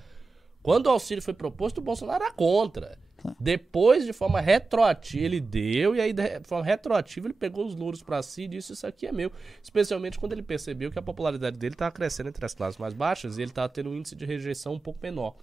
Quando o auxílio foi proposto, o Bolsonaro era contra. Depois, de forma retroativa, ele deu, e aí, de forma retroativa, ele pegou os louros para si e disse: Isso aqui é meu. Especialmente quando ele percebeu que a popularidade dele estava crescendo entre as classes mais baixas e ele estava tendo um índice de rejeição um pouco menor.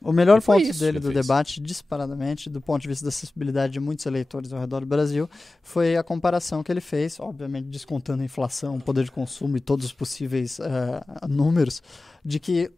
O melhor ponto dele do fez. debate, disparadamente, do ponto de vista da acessibilidade de muitos eleitores ao redor do Brasil, foi a comparação que ele fez, obviamente descontando a inflação, poder de consumo e todos os possíveis uh, números, de que,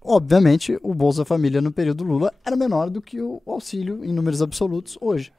obviamente, o Bolsa Família no período Lula era menor do que o auxílio em números absolutos hoje.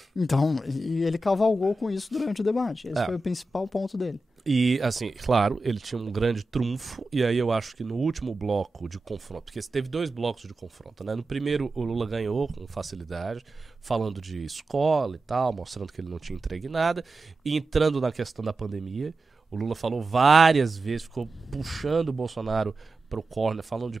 Então, e ele cavalgou com isso durante o debate. Esse é. foi o principal ponto dele. E, assim, claro, ele tinha um grande trunfo, e aí eu acho que no último bloco de confronto, porque teve dois blocos de confronto, né? No primeiro, o Lula ganhou com facilidade, falando de escola e tal, mostrando que ele não tinha entregue nada, e entrando na questão da pandemia. O Lula falou várias vezes, ficou puxando o Bolsonaro pro corner falando de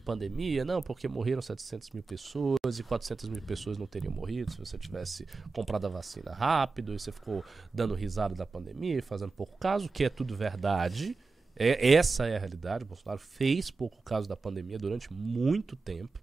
pandemia, não, porque morreram 700 mil pessoas e 400 mil pessoas não teriam morrido se você tivesse comprado a vacina rápido e você ficou dando risada da pandemia fazendo pouco caso, que é tudo verdade. É, essa é a realidade. O Bolsonaro fez pouco caso da pandemia durante muito tempo.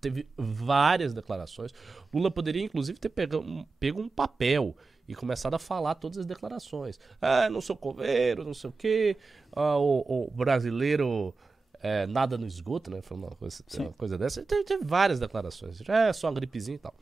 Teve várias declarações. Lula poderia, inclusive, ter pego pego um papel e começado a falar todas as declarações. Ah, não sou coveiro, não sei o quê. Ah, o, o brasileiro é, nada no esgoto, né? Foi uma coisa, uma coisa dessa. Teve, teve, várias declarações. É só uma gripezinha e tal.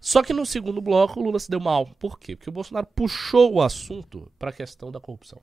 Só que no segundo bloco o Lula se deu mal. Por quê? Porque o Bolsonaro puxou o assunto para a questão da corrupção.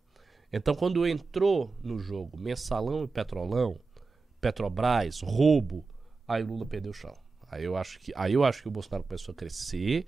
Então, quando entrou no jogo mensalão e petrolão, Petrobras, roubo, aí o Lula perdeu o chão. Aí eu acho que, aí eu acho que o Bolsonaro começou a crescer.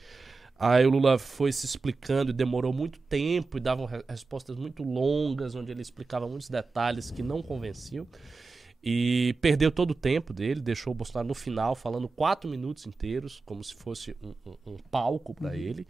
Aí o Lula foi se explicando e demorou muito tempo e dava respostas muito longas, onde ele explicava muitos detalhes que não convenciam. e perdeu todo o tempo dele, deixou o Bolsonaro no final falando quatro minutos inteiros, como se fosse um, um, um palco para ele.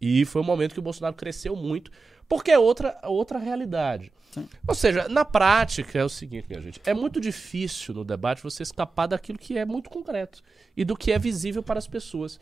E foi um momento que o Bolsonaro cresceu muito, porque é outra, outra realidade. Sim. Ou seja, na prática é o seguinte, minha gente, é muito difícil no debate você escapar daquilo que é muito concreto e do que é visível para as pessoas.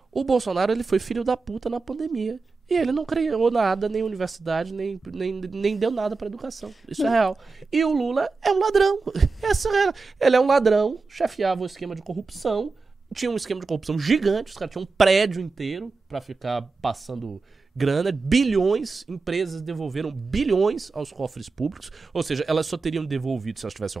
O Bolsonaro ele foi filho da puta na pandemia. E ele não criou nada, nem universidade, nem, nem, nem deu nada para educação. Isso é real. E o Lula é um ladrão. Essa é real. Ele é um ladrão, chefiava o esquema de corrupção, tinha um esquema de corrupção gigante, os caras tinham um prédio inteiro para ficar passando grana, bilhões, empresas devolveram bilhões aos cofres públicos, ou seja, elas só teriam devolvido se elas tivessem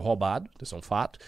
roubado, isso é um fato.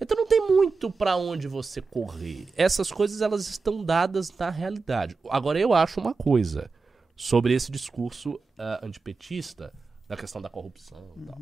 Então não tem muito para onde você correr. Essas coisas elas estão dadas na realidade. Agora eu acho uma coisa sobre esse discurso uh, antipetista da questão da corrupção e tal.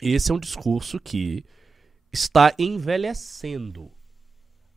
Esse é um discurso que está envelhecendo.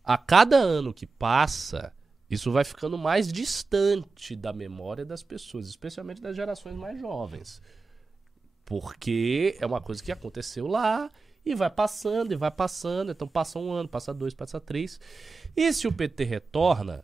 A cada ano que passa, isso vai ficando mais distante da memória das pessoas, especialmente das gerações mais jovens. Porque é uma coisa que aconteceu lá e vai passando e vai passando. Então passa um ano, passa dois, passa três. E se o PT retorna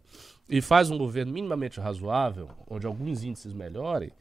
e faz um governo minimamente razoável, onde alguns índices melhorem,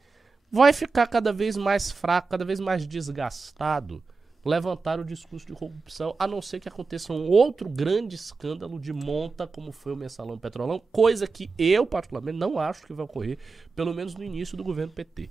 vai ficar cada vez mais fraco, cada vez mais desgastado levantar o discurso de corrupção, a não ser que aconteça um outro grande escândalo de monta, como foi o mensalão petrolão, coisa que eu, particularmente, não acho que vai ocorrer, pelo menos no início do governo PT.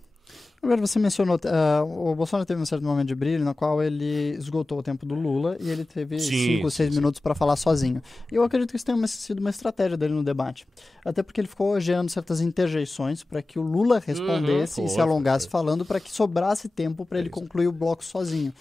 Agora você mencionou, uh, o Bolsonaro teve um certo momento de brilho na qual ele esgotou o tempo do Lula e ele teve 5 ou 6 minutos para falar sozinho. Eu acredito que isso tenha sido uma estratégia dele no debate. Até porque ele ficou gerando certas interjeições para que o Lula respondesse Uhum, e se alongasse falando para que sobrasse tempo para ele isso. concluir o bloco sozinho.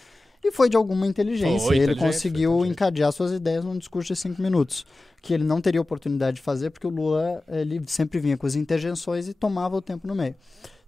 E foi de alguma inteligência. Foi ele inteligente, conseguiu inteligente. encadear suas ideias num discurso de cinco minutos, que ele não teria oportunidade de fazer, porque o Lula ele sempre vinha com as interjeições e tomava o tempo no meio.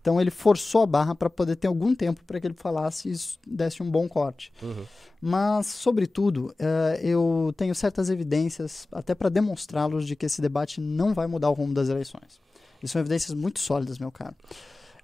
Então ele forçou a barra para poder ter algum tempo para que ele falasse e desse um bom corte. Uhum. Mas, sobretudo, eh, eu tenho certas evidências, até para demonstrá-los, de que esse debate não vai mudar o rumo das eleições. E são evidências muito sólidas, meu caro.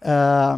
Ah,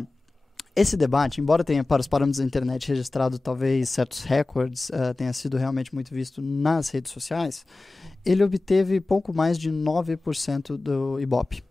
esse debate, embora tenha para os parâmetros da internet registrado talvez certos recordes, ah, tenha sido realmente muito visto nas redes sociais, ele obteve pouco mais de 9% do Ibope.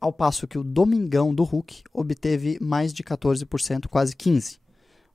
Ao passo que o Domingão do Hulk obteve mais de 14%, quase 15%.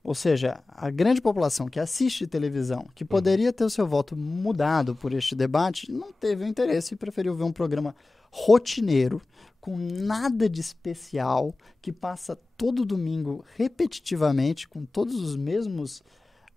Ou seja, a grande população que assiste televisão, que poderia ter o seu voto mudado por este debate, não teve o interesse e preferiu ver um programa rotineiro, com nada de especial, que passa todo domingo repetitivamente, com todos os mesmos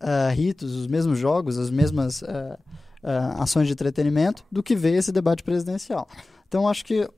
ah, ritos, os mesmos jogos, as mesmas ah, ah, ações de entretenimento, do que ver esse debate presidencial. Então, acho que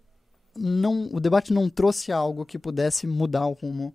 não, o debate não trouxe algo que pudesse mudar o rumo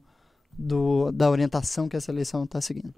do, da orientação que essa eleição está seguindo.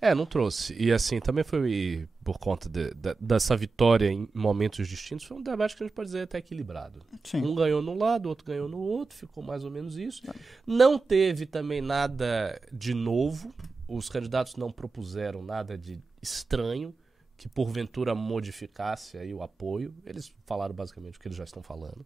É, não trouxe. E assim, também foi por conta de- da- dessa vitória em momentos distintos, foi um debate que a gente pode dizer até equilibrado. Sim. Um ganhou num lado, o outro ganhou no outro, ficou mais ou menos isso. Não teve também nada de novo, os candidatos não propuseram nada de estranho que porventura modificasse aí o apoio. Eles falaram basicamente o que eles já estão falando.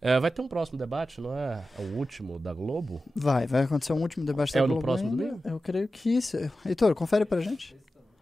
É, vai ter um próximo debate, não é o último da Globo? Vai, vai acontecer um último debate É da no Globo próximo ainda. domingo? Eu creio que isso. Heitor, confere pra gente.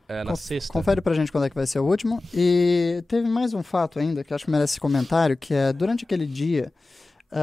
É na Conf- sexta. Confere pra gente quando é que vai ser o último. E teve mais um fato ainda que acho que merece comentário, que é durante aquele dia,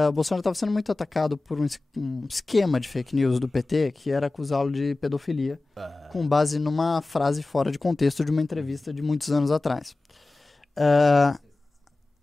o Bolsonaro estava sendo muito atacado por um, um esquema de fake news do PT, que era acusá-lo de pedofilia, Ah, com base numa frase fora de contexto de uma entrevista de muitos anos atrás. Ah,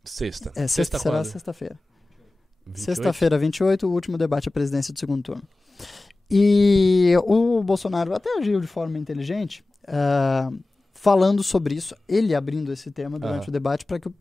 sexta. é, sexta, será quando? sexta-feira. 28? Sexta-feira, 28, o último debate à presidência do segundo turno. E o Bolsonaro até agiu de forma inteligente, falando sobre isso, ele abrindo esse tema durante o debate para que o,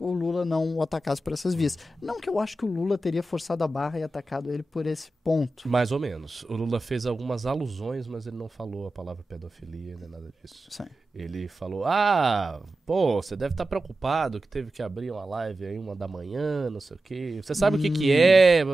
o Lula não o atacasse por essas vias. Não que eu acho que o Lula teria forçado a barra e atacado ele por esse ponto. Mais ou menos. O Lula fez algumas alusões, mas ele não falou a palavra pedofilia nem nada disso. Sim. Ele falou: Ah, pô, você deve estar preocupado que teve que abrir uma live aí uma da manhã, não sei o quê. Você sabe o que, que Hum. é?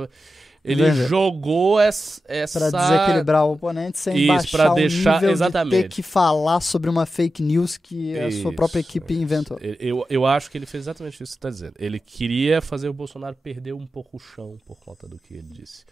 Ele Entendi. jogou essa. Para desequilibrar o oponente sem Isso, baixar pra o deixar- nível de exatamente. ter que falar sobre uma fake news que a sua própria Isso, equipe isso. inventou. Eu- Eu, acho que ele fez exatamente isso que você está dizendo. Ele queria fazer o Bolsonaro perder um pouco o chão por conta do que ele disse.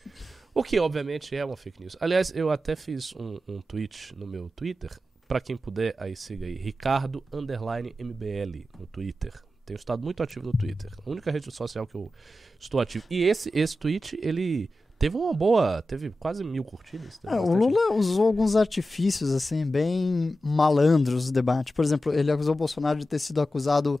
O que, obviamente, é uma fake news. Aliás, eu até fiz um, um tweet no meu Twitter pra quem puder, aí siga aí. Ricardo Underline MBL no Twitter. Tenho estado muito ativo no Twitter. A única rede social que eu estou ativo. E esse, esse tweet, ele teve uma boa. Teve quase mil curtidas. É, o. Lula usou alguns artifícios, assim, bem malandros no debate. Por exemplo, ele acusou o Bolsonaro de ter sido acusado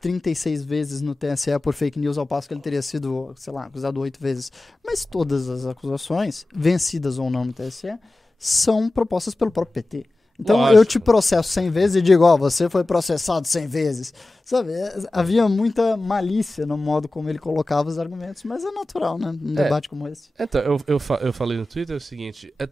36 vezes no TSE por fake news, ao passo que ele teria sido, sei lá, acusado oito vezes. Mas todas as acusações, vencidas ou não no TSE, são propostas pelo próprio PT. Então eu Lógico. te processo 100 vezes e digo, ó, você foi processado 100 vezes. Sabe, é, havia muita malícia no modo como ele colocava os argumentos, mas é natural, né, num É. debate como esse. Então, eu, eu, fa- eu falei no Twitter o seguinte: é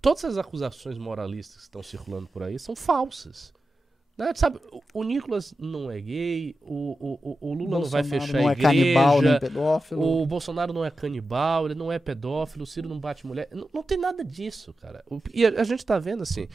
todas as acusações moralistas que estão circulando por aí são falsas. Né? Sabe, o, Nicolas não é gay, o, o, o- Lula não vai Bolsonaro fechar não a é igreja, canibal nem pedófilo. o Bolsonaro não é canibal, ele não é pedófilo, o Ciro não bate mulher. Não, não tem nada disso, cara. E a, a gente tá vendo, assim,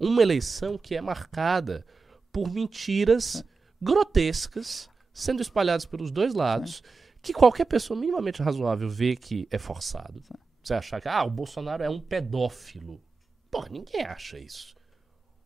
uma eleição que é marcada por mentiras grotescas sendo espalhadas pelos dois lados, que qualquer pessoa minimamente razoável vê que é forçado. Você achar que, ah, o Bolsonaro é um pedófilo. Porra, ninguém acha isso.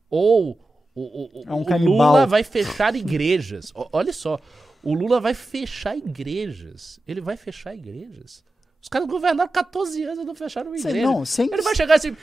Ou o, o, É um o. Lula vai fechar igrejas. Olha só, o Lula vai fechar igrejas. Ele vai fechar igrejas. Os caras governaram 14 anos e não fecharam uma igreja. não, sem, Ele vai chegar assim,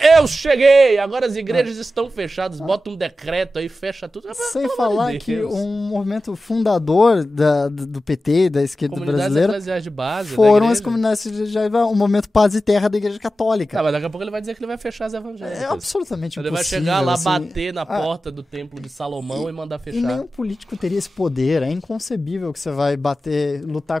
eu cheguei, agora as igrejas estão fechadas, bota um decreto aí, fecha tudo. sem Pelo amor falar de que um movimento fundador da, do PT, da esquerda brasileira, de base. foram as comunidades religiossas, o movimento Paz e Terra da Igreja Católica. Tá, mas daqui a pouco ele vai dizer que ele vai fechar as evangélicas. é absolutamente Ele impossível. vai chegar lá, assim. bater na Ah, porta do templo de Salomão e, mandar E fechar. nenhum político teria esse poder. É inconcebível que você vai bater, lutar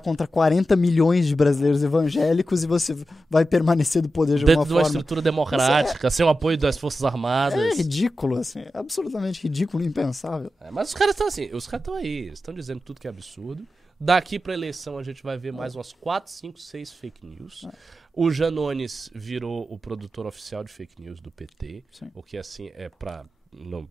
contra 40 milhões de brasileiros evangélicos e você vai permanecer do poder de Dentro alguma de uma forma. estrutura democrática, sem o apoio das Forças Armadas. É ridículo, assim. É absolutamente ridículo impensável. É, mas os caras estão assim, os caras estão aí, estão dizendo tudo que é absurdo. Daqui pra eleição a gente vai ver mais umas 4, 5, 6 fake news. O Janones virou o produtor oficial de fake news do PT, Sim. o que assim é pra, no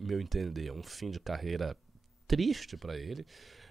meu entender, um fim de carreira triste pra ele.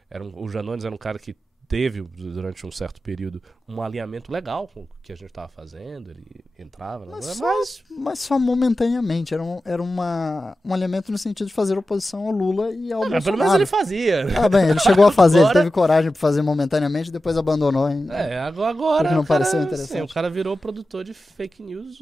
Era um- o Janones era um cara que teve durante um certo período um alinhamento legal com o que a gente estava fazendo, ele entrava, Mas mas, só- Mas só momentaneamente. Era, um, era uma, um alinhamento no sentido de fazer oposição ao Lula e ao Ah, mas pelo Bolsonaro. menos ele fazia. né? Ah, bem, ele chegou a fazer, ele Agora- teve coragem pra fazer momentaneamente e depois abandonou. Hein? É, agora, não cara, pareceu interessante. o cara virou produtor de fake news.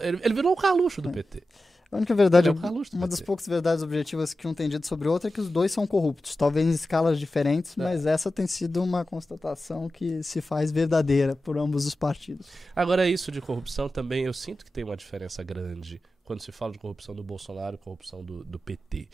Ele, ele virou o Carluxo do PT. A única verdade, é do uma das poucas verdades objetivas que um tem dito sobre o outro é que os dois são corruptos, talvez em escalas diferentes, É. mas essa tem sido uma constatação que se faz verdadeira por ambos os partidos. Agora, isso de corrupção também, eu sinto que tem uma diferença grande quando se fala de corrupção do Bolsonaro e corrupção do, do PT.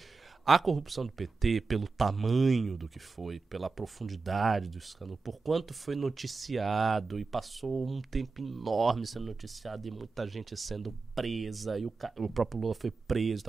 A corrupção do PT, pelo tamanho do que foi, pela profundidade do escândalo, por quanto foi noticiado e passou um tempo enorme sendo noticiado e muita gente sendo presa, e o, o próprio Lula foi preso.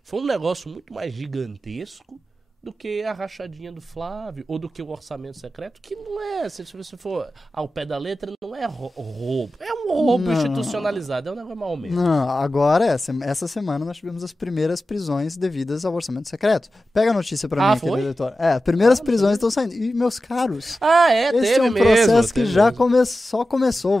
Foi um negócio muito mais gigantesco do que a rachadinha do Flávio, ou do que o orçamento secreto, que não é, se você for ao pé da letra, não é rou- roubo. É um roubo Não. institucionalizado, é um negócio mal mesmo. Não, agora, essa, essa semana, nós tivemos as primeiras prisões devidas ao orçamento secreto. Pega a notícia pra Ah, mim, querido editor. É, primeiras Ah, prisões estão saindo. E, meus caros, Ah, é, esse é um mesmo. processo que teve já mesmo. come só começou.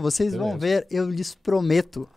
Vocês Teve vão mesmo. ver, eu lhes prometo,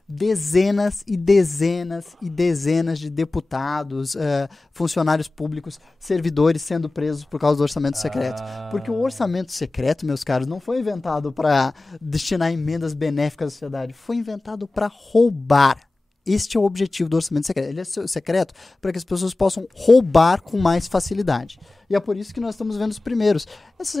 dezenas e dezenas e dezenas de deputados, eh, funcionários públicos, servidores sendo presos por causa do orçamento secreto. Ah. Porque o orçamento secreto, meus caros, não foi inventado para destinar emendas benéficas à sociedade, foi inventado para roubar. Este é o objetivo do orçamento secreto. Ele é se- secreto para que as pessoas possam roubar com mais facilidade. E é por isso que nós estamos vendo os primeiros. Essas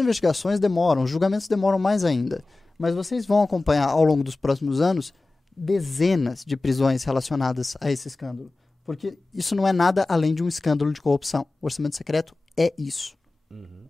investigações demoram, os julgamentos demoram mais ainda. Mas vocês vão acompanhar ao longo dos próximos anos dezenas de prisões relacionadas a esse escândalo. Porque isso não é nada além de um escândalo de corrupção. O orçamento secreto é isso. Uhum.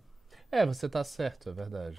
É, você tá certo, é verdade.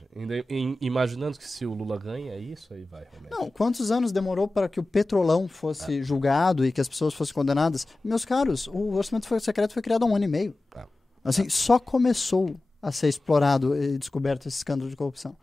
Imaginando que se o Lula ganha, é isso aí vai realmente. Não, quantos anos demorou para que o petrolão fosse julgado e que as pessoas fossem condenadas? Meus caros, o orçamento foi- secreto foi criado há um ano e meio. Ah. Assim, só começou a ser explorado e descoberto esse escândalo de corrupção.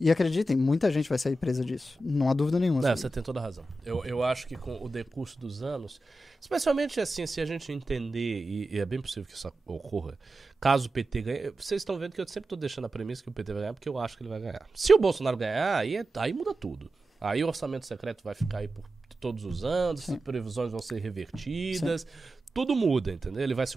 E acreditem, muita gente vai sair presa disso. Não há dúvida nenhuma. Não, você tem toda a razão. Eu, eu acho que com o decurso dos anos, especialmente assim, se a gente entender, e, e é bem possível que isso ocorra, caso o PT ganhe, vocês estão vendo que eu sempre estou deixando a premissa que o PT vai ganhar, porque eu acho que ele vai ganhar. Se o Bolsonaro ganhar, aí, é- aí muda tudo. Aí o orçamento secreto vai ficar aí por todos os anos, Sim. as previsões vão ser revertidas. Tudo muda, entendeu? Ele vai se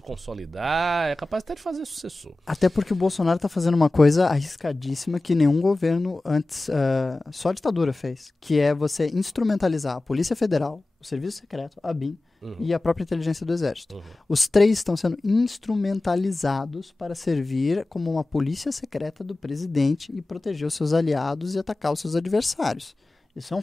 consolidar, é capaz até de fazer sucessor. Até porque o Bolsonaro está fazendo uma coisa arriscadíssima que nenhum governo antes, ah, só a ditadura fez, que é você instrumentalizar a Polícia Federal, o Serviço Secreto, a BIM Uhum, e a própria inteligência do Exército. uhum. Os três estão sendo instrumentalizados para servir como uma polícia secreta do presidente e proteger os seus aliados e atacar os seus adversários. Isso é um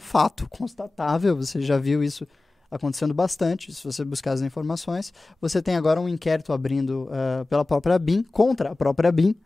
fato constatável, você já viu isso acontecendo bastante, se você buscar as informações. Você tem agora um inquérito abrindo ah, pela própria BIM, contra a própria BIM,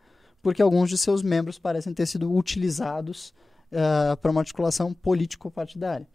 porque alguns de seus membros parecem ter sido utilizados ah, para uma articulação político-partidária.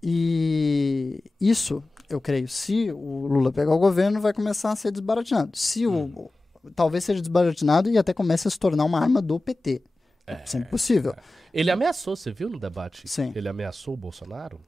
E isso, eu creio, se o Lula pegar o governo, vai começar a ser desbaratinado. Se o. Talvez seja desbaratinado e até comece a se tornar uma arma do PT. É, sempre possível. Ele ameaçou, você viu no debate? Sim. Ele ameaçou o Bolsonaro?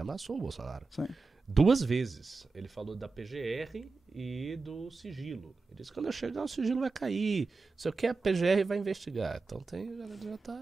Ameaçou o Bolsonaro. Sim. Duas vezes. Ele falou da PGR e do sigilo. Ele disse: quando eu chegar, o sigilo vai cair. Se eu quer, a PGR vai investigar. Então tem, já, já tá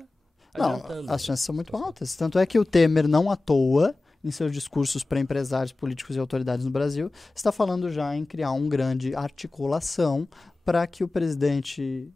Não, as chances são muito altas. Tanto é que o Temer, não à toa, em seus discursos para empresários, políticos e autoridades no Brasil, está falando já em criar uma grande articulação para que o presidente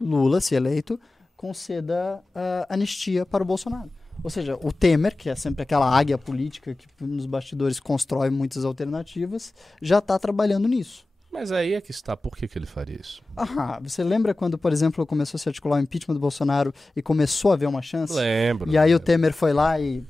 Lula, se eleito, conceda ah, anistia para o Bolsonaro. Ou seja, o Temer, que é sempre aquela águia política que nos bastidores constrói muitas alternativas, já está trabalhando nisso. Mas aí é que está. Por que, que ele faria isso? Ah, você lembra quando, por exemplo, começou a se articular o impeachment do Bolsonaro e começou a haver uma chance? Lembro. E aí o lembro. Temer foi lá e. Sim,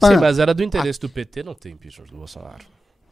Pã! mas era do interesse do PT não ter impeachment do Bolsonaro.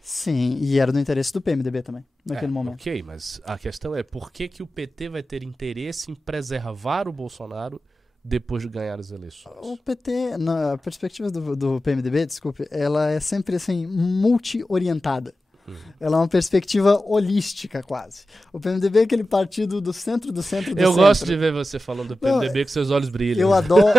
Sim, e era do interesse do PMDB também, naquele É, momento. Ok, mas a questão é por que, que o PT vai ter interesse em preservar o Bolsonaro depois de ganhar as eleições? O PT, na perspectiva do, do PMDB, desculpe, ela é sempre assim, multi-orientada. Uhum. Ela é uma perspectiva holística, quase. O PMDB é aquele partido do centro do centro do Eu centro. gosto de ver você falando do Não, PMDB com seus olhos brilham. Eu adoro,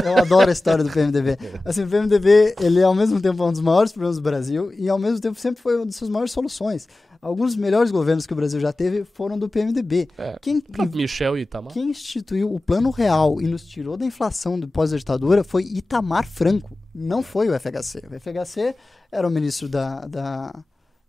eu adoro a história do PMDB. Assim, o PMDB, ele é ao mesmo tempo um dos maiores problemas do Brasil e ao mesmo tempo sempre foi uma das suas maiores soluções. Alguns dos melhores governos que o Brasil já teve foram do PMDB. É, Quem, Michel e Itamar. quem instituiu o Plano Real e nos tirou da inflação do pós-ditadura foi Itamar Franco, não foi o FHC. O FHC era o ministro da, da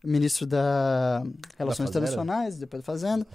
ministro da Relações Fazenda. Internacionais, depois da Fazenda.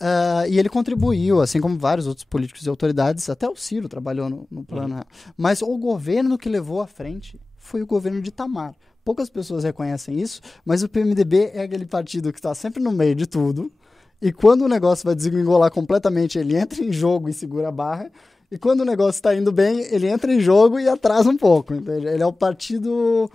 Ah, e ele contribuiu, assim como vários outros políticos e autoridades, até o Ciro trabalhou no, no plano Uhum. real. Mas o governo que levou à frente foi o governo de Itamar. Poucas pessoas reconhecem isso, mas o PMDB é aquele partido que está sempre no meio de tudo. E quando o negócio vai desgringolar completamente, ele entra em jogo e segura a barra. E quando o negócio está indo bem, ele entra em jogo e atrasa um pouco. entende? Ele é o partido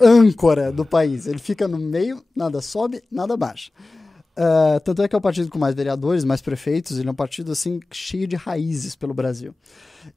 âncora do país. Ele fica no meio, nada sobe, nada baixa. Ah, tanto é que é o partido com mais vereadores, mais prefeitos, ele é um partido assim cheio de raízes pelo Brasil.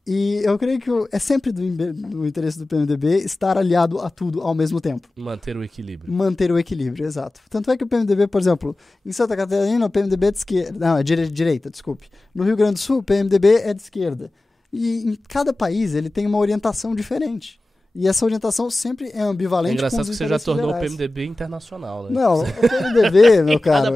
E eu creio que é sempre do, do interesse do PMDB estar aliado a tudo ao mesmo tempo. Manter o equilíbrio. Manter o equilíbrio, exato. Tanto é que o PMDB, por exemplo, em Santa Catarina, o PMDB é de esquerda. Não, é dire- direita, desculpe. No Rio Grande do Sul, o PMDB é de esquerda. E em cada país ele tem uma orientação diferente. E essa orientação sempre é É ambivalente. com engraçado que você já tornou o. PMDB internacional, né? Não, o PMDB, meu cara,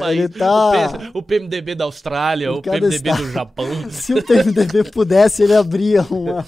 país. ele tá. O, o PMDB da Austrália, o PMDB do. Japão, Se o PMDB pudesse, ele abria uma,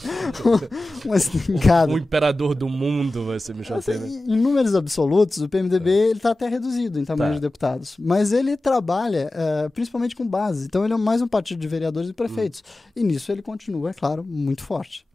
uma estancada. o imperador do mundo vai ser Michel Assim, Temer. em números absolutos, o PMDB ele está até reduzido em tamanho Tá. de deputados. Mas ele trabalha eh, principalmente com base. Então ele é mais um partido de vereadores e prefeitos. E nisso ele continua, é claro, muito forte.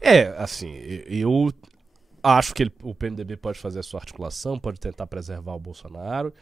É, assim, eu acho que ele- o PMDB pode fazer a sua articulação, pode tentar preservar o Bolsonaro,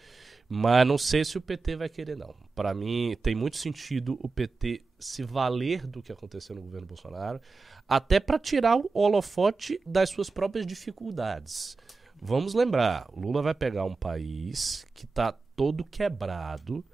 mas não sei se o PT vai querer, não. Para mim, tem muito sentido o PT se valer do que aconteceu no governo Bolsonaro, até para tirar o holofote das suas próprias dificuldades. Vamos lembrar, Lula vai pegar um país que está todo quebrado,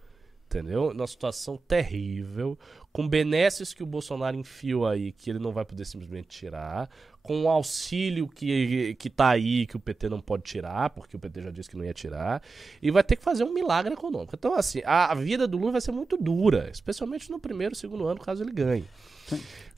entendeu? Numa situação terrível, com benesses que o Bolsonaro enfiou aí, que ele não vai poder simplesmente tirar, com o auxílio que, que tá aí, que o PT não pode tirar, porque o PT já disse que não ia tirar, e vai ter que fazer um milagre econômico. Então, assim, a, a vida do Lula vai ser muito dura, especialmente no primeiro, segundo ano, caso ele ganhe.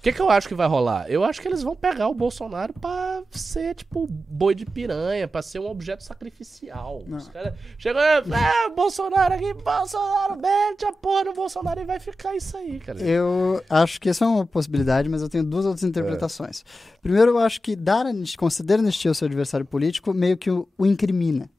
O que, que eu acho que vai rolar? Eu acho que eles vão pegar o Bolsonaro pra ser, tipo, boi de piranha, pra ser um objeto sacrificial. Não. Os caras chegam, ah, Bolsonaro aqui, Bolsonaro, mete a porra no Bolsonaro e vai ficar isso aí, cara. Eu acho que essa é uma possibilidade, mas eu tenho duas outras interpretações. Primeiro, eu acho que dar conceder anistia ao seu adversário político meio que o, o incrimina.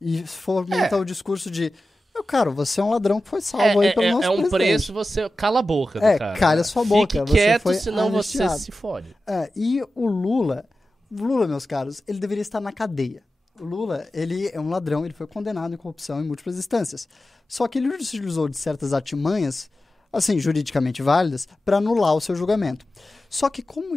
E fomenta É. o discurso de, meu caro, você é um ladrão que foi salvo É, aí pelo é- nosso é um presidente. preço, você cala a boca do É, cara. cale a sua boca, Fique você quieto, foi senão você anistiado. se fode. É, e o Lula, Lula, meus caros, ele deveria estar na cadeia. O Lula, ele é um ladrão, ele foi condenado em corrupção em múltiplas instâncias. Só que ele utilizou de certas artimanhas, assim, juridicamente válidas, para anular o seu julgamento. Só que como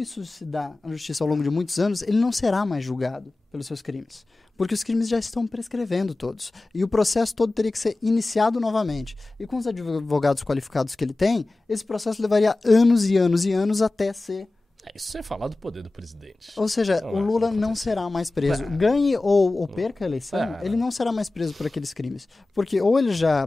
isso se dá na justiça ao longo de muitos anos, ele não será mais julgado pelos seus crimes. Porque os crimes já estão prescrevendo todos. E o processo todo teria que ser iniciado novamente. E com os advogados qualificados que ele tem, esse processo levaria anos e anos e anos até ser É, isso sem falar do poder do presidente. ou seja, Não o vai Lula acontecer. não será mais preso. É. Ganhe ou, ou perca a eleição, É. ele não será mais preso por aqueles crimes. Porque ou eles já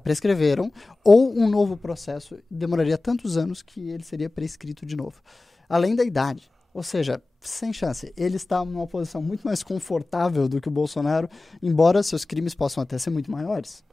prescreveram, ou um novo processo demoraria tantos anos que ele seria prescrito de novo. Além da idade. Ou seja, sem chance. Ele está numa posição muito mais confortável do que o Bolsonaro, embora seus crimes possam até ser muito maiores.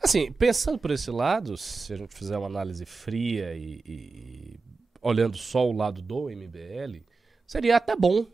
Assim, pensando por esse lado, se a gente fizer uma análise fria e, e- olhando só o lado do MBL, seria até bom,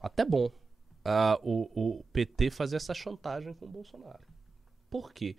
até bom, ah, o, o PT fazer essa chantagem com o Bolsonaro. Por quê?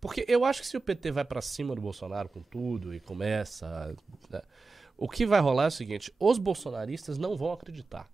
Porque eu acho que se o PT vai pra cima do Bolsonaro com tudo e começa. né, o que vai rolar é o seguinte: os bolsonaristas não vão acreditar.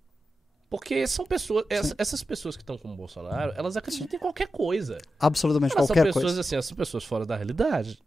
Porque são pessoas. essa- essas pessoas que estão com o Bolsonaro, elas acreditam em qualquer coisa. Absolutamente Elas são qualquer pessoas coisa. assim, essas pessoas fora da realidade.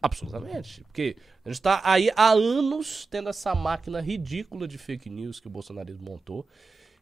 Absolutamente. Porque a gente tá aí há anos tendo essa máquina ridícula de fake news que o bolsonarismo montou.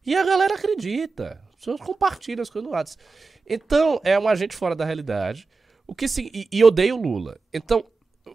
E a galera acredita. As pessoas compartilham as coisas no WhatsApp. Então, é um agente fora da realidade. O que se, e, e odeia o Lula. Então,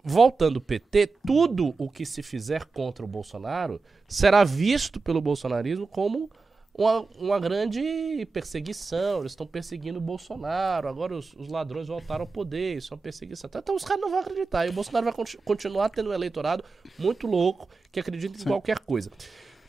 voltando o PT, tudo o que se fizer contra o Bolsonaro será visto pelo bolsonarismo como uma, uma grande perseguição. Eles estão perseguindo o Bolsonaro. Agora os, os ladrões voltaram ao poder. Isso é uma perseguição. Então os caras não vão acreditar. E o Bolsonaro vai conti- continuar tendo um eleitorado muito louco que acredita em qualquer coisa.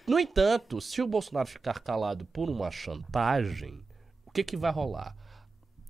No entanto, se o Bolsonaro ficar calado por uma chantagem, o que, que vai rolar?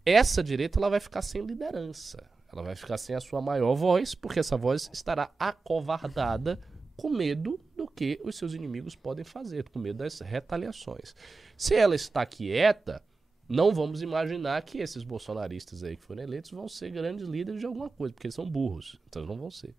Essa direita ela vai ficar sem liderança. Ela vai ficar sem a sua maior voz, porque essa voz estará acovardada com medo do que os seus inimigos podem fazer, com medo das retaliações. Se ela está quieta, não vamos imaginar que esses bolsonaristas aí que foram eleitos vão ser grandes líderes de alguma coisa, porque eles são burros, então não vão ser.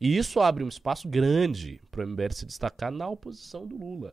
E isso abre um espaço grande para o MBL se destacar na oposição do Lula.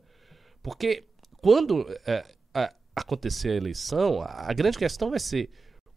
Porque quando é, a- acontecer a eleição, a, a grande questão vai ser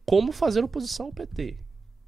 como fazer oposição ao PT.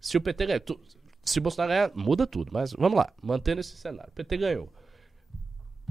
Se o PT ganhar, tu- se Bolsonaro ganhar, muda tudo. Mas vamos lá, mantendo esse cenário. O PT ganhou.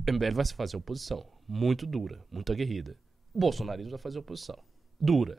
O MBL vai se fazer oposição. Muito dura, muito aguerrida. O bolsonarismo vai fazer oposição. Dura.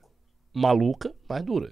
Maluca, mas dura.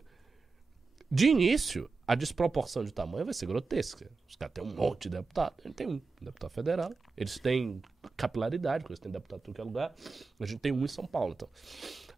De início, a desproporção de tamanho vai ser grotesca. Os caras têm um monte de deputado. A gente tem um deputado federal. Eles têm capilaridade, porque eles têm deputado em que é lugar. A gente tem um em São Paulo. Então,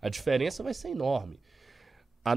a diferença vai ser enorme.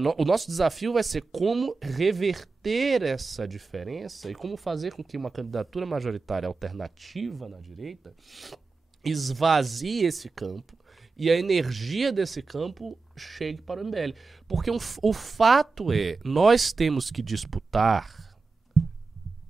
No- o nosso desafio vai ser como reverter essa diferença e como fazer com que uma candidatura majoritária alternativa na direita esvazie esse campo e a energia desse campo chegue para o MBL. Porque um o fato é, nós temos que disputar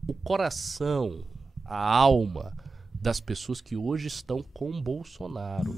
o coração, a alma das pessoas que hoje estão com Bolsonaro.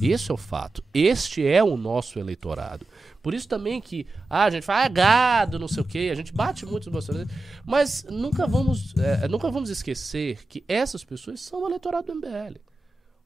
Esse é o fato. Este é o nosso eleitorado. Por isso também que ah, a gente fala ah, gado, não sei o quê, a gente bate muito nos bolsonaristas, mas nunca vamos, eh, nunca vamos esquecer que essas pessoas são o eleitorado do MBL.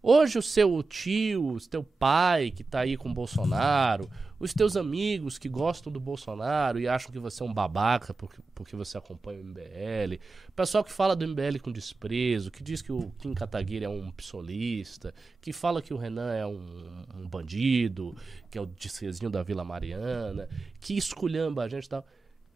Hoje o seu tio, o teu pai que tá aí com o Bolsonaro, os teus amigos que gostam do Bolsonaro e acham que você é um babaca porque, porque você acompanha o MBL, o pessoal que fala do MBL com desprezo, que diz que o Kim Kataguiri é um psolista, que fala que o Renan é um, um bandido, que é o disquezinho da Vila Mariana, que esculhamba a gente e tal.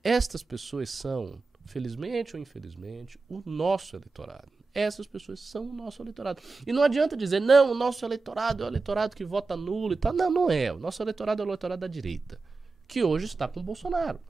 Estas pessoas são, felizmente ou infelizmente, o nosso eleitorado. Essas pessoas são o nosso eleitorado. E não adianta dizer, não, o nosso eleitorado é o eleitorado que vota nulo e tal. Não, não é. O nosso eleitorado é o eleitorado da direita, que hoje está com o Bolsonaro.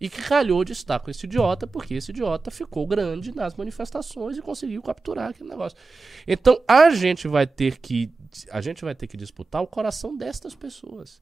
E que calhou de estar com esse idiota, porque esse idiota ficou grande nas manifestações e conseguiu capturar aquele negócio. Então a gente vai ter que a gente vai ter que disputar o coração destas pessoas.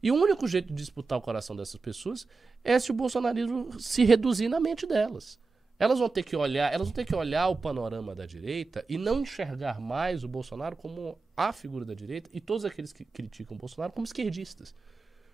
E o único jeito de disputar o coração dessas pessoas é se o bolsonarismo se reduzir na mente delas. Elas vão ter que olhar, elas vão ter que olhar o panorama da direita e não enxergar mais o Bolsonaro como a figura da direita e todos aqueles que criticam o Bolsonaro como esquerdistas.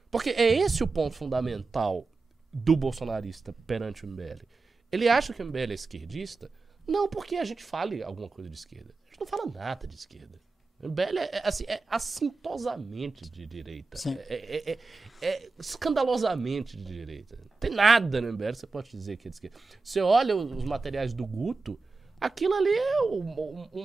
Porque é esse o ponto fundamental do bolsonarista perante o MBL. Ele acha que o MBL é esquerdista, não porque a gente fale alguma coisa de esquerda. A gente não fala nada de esquerda. MBL é, é, assim, é assintosamente de direita. É, é- é- é escandalosamente de direita. Não tem nada no MBL que você pode dizer que é de esquerda. Você olha os materiais do Guto, aquilo ali é o, o- o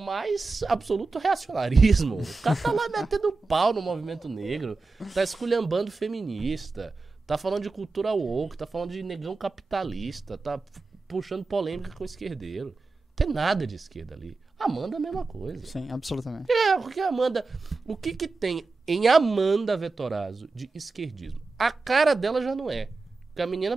mais absoluto reacionarismo. O cara tá lá metendo pau no movimento negro, tá esculhambando feminista, tá falando de cultura woke, tá falando de negão capitalista, tá puxando polêmica com o esquerdeiro. Não tem nada de esquerda ali. Amanda é a mesma coisa. Sim, absolutamente. É, porque a Amanda. O que que tem em Amanda Vetorazzo de esquerdismo? A cara dela já não é. Porque a menina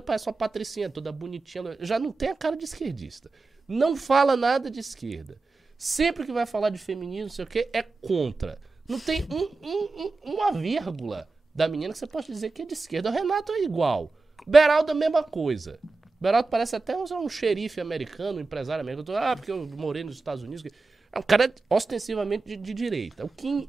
parece uma patricinha toda bonitinha. Já não tem a cara de esquerdista. Não fala nada de esquerda. Sempre que vai falar de feminismo, não sei o quê, é contra. Não tem um- um- um- uma vírgula da menina que você pode dizer que é de esquerda. O Renato é igual. Beraldo é a mesma coisa. Beraldo parece até um, xerife americano, um empresário americano. Ah, porque eu morei nos Estados Unidos. É um cara ostensivamente de, de direita. O Kim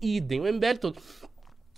Idem, o MBL todo.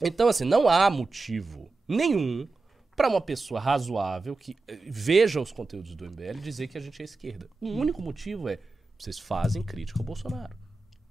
Então, assim, não há motivo nenhum para uma pessoa razoável que eh, veja os conteúdos do MBL dizer que a gente é esquerda. O único motivo é vocês fazem crítica ao Bolsonaro.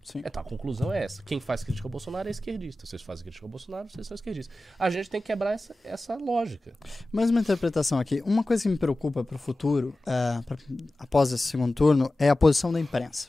Sim. Então, a conclusão é essa. Quem faz crítica ao Bolsonaro é esquerdista. Vocês fazem crítica ao Bolsonaro, vocês são esquerdistas. A gente tem que quebrar essa, essa lógica. Mais uma interpretação aqui. Uma coisa que me preocupa para o futuro, eh, pra- após esse segundo turno, é a posição da imprensa.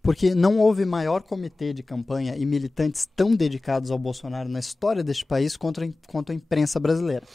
Porque não houve maior comitê de campanha e militantes tão dedicados ao Bolsonaro na história deste país quanto a, quanto a imprensa brasileira.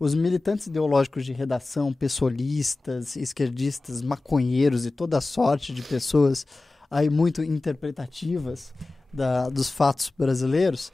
Os militantes ideológicos de redação, pessoalistas, esquerdistas, maconheiros e toda sorte de pessoas aí muito interpretativas da- dos fatos brasileiros,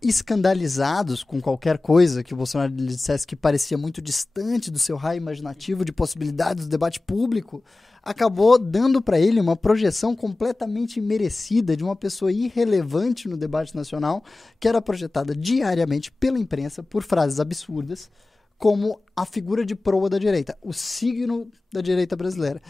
escandalizados com qualquer coisa que o Bolsonaro lhe dissesse que parecia muito distante do seu raio imaginativo de possibilidades do debate público, acabou dando para ele uma projeção completamente imerecida de uma pessoa irrelevante no debate nacional, que era projetada diariamente pela imprensa por frases absurdas, como a figura de proa da direita, o signo da direita brasileira.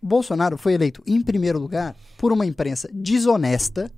Bolsonaro foi eleito, em primeiro lugar, por uma imprensa desonesta,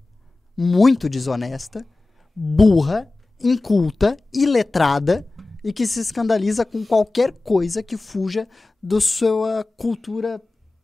muito desonesta, burra, inculta, iletrada e que se escandaliza com qualquer coisa que fuja da sua cultura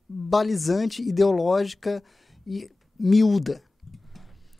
balizante, ideológica e miúda.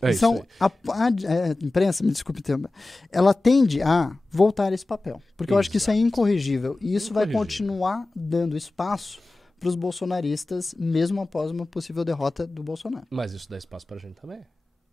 É então, a, a- a imprensa, me desculpe o termo, ela tende a voltar a esse papel. Porque eu acho que isso é Exato. incorrigível. E isso vai Incorrigível. continuar dando espaço para os bolsonaristas, mesmo após uma possível derrota do Bolsonaro. Mas isso dá espaço pra gente também.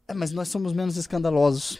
É, mas nós somos menos escandalosos.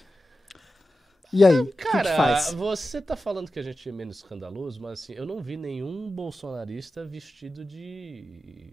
E aí, o que, faz? você tá falando que a gente é menos escandaloso, mas assim, eu não vi nenhum bolsonarista vestido de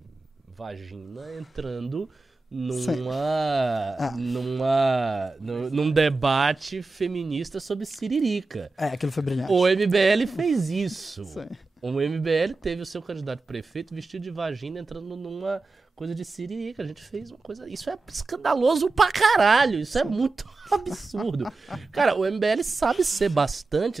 vagina entrando numa Ah. numa nu- num debate feminista sobre siririca. É, aquilo foi brilhante. O MBL fez isso. Sim. O MBL teve o seu candidato prefeito vestido de vagina entrando numa coisa de siririca. A gente fez uma coisa. Isso é escandaloso pra caralho. Isso é muito absurdo. Cara, o MBL sabe ser bastante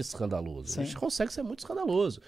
escandaloso. A Sim. gente consegue ser muito escandaloso.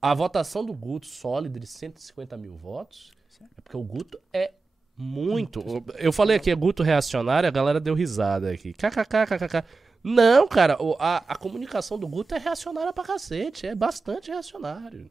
A votação do Guto sólida de 150 mil votos é porque o Guto é muito. Eu falei aqui, é Guto reacionário, a galera deu risada aqui. KKKKK. Não, cara, a, a comunicação do Guto é reacionária pra cacete. É bastante reacionário.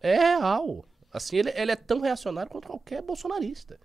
É real. Assim, ele, ele é tão reacionário quanto qualquer bolsonarista.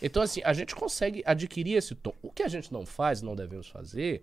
Então, assim, a gente consegue adquirir esse tom. O que a gente não faz, não devemos fazer,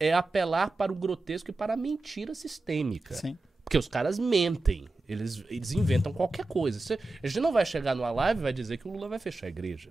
é apelar para o grotesco e para a mentira sistêmica. Sim. Porque os caras mentem. Eles, eles inventam qualquer coisa. A gente não vai chegar numa live e vai dizer que o Lula vai fechar a igreja.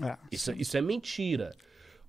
É. Isso, isso é mentira.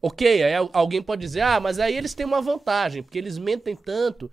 Ok, aí al- alguém pode dizer, ah, mas aí eles têm uma vantagem, porque eles mentem tanto.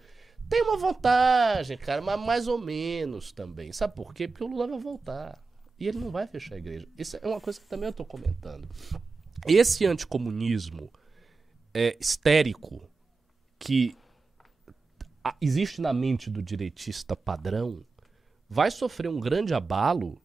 Tem uma vantagem, cara, mas mais ou menos também. Sabe por quê? Porque o Lula vai voltar. E ele não vai fechar a igreja. Isso é uma coisa que também eu tô comentando. Esse anticomunismo é, histérico que existe na mente do direitista padrão vai sofrer um grande abalo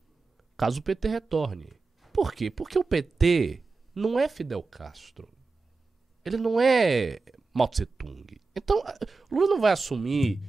caso o PT retorne. Por quê? Porque o PT não é Fidel Castro. Ele não é Mao Tse Tung. Então, Lula não vai assumir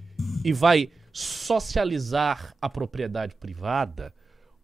e vai socializar a propriedade privada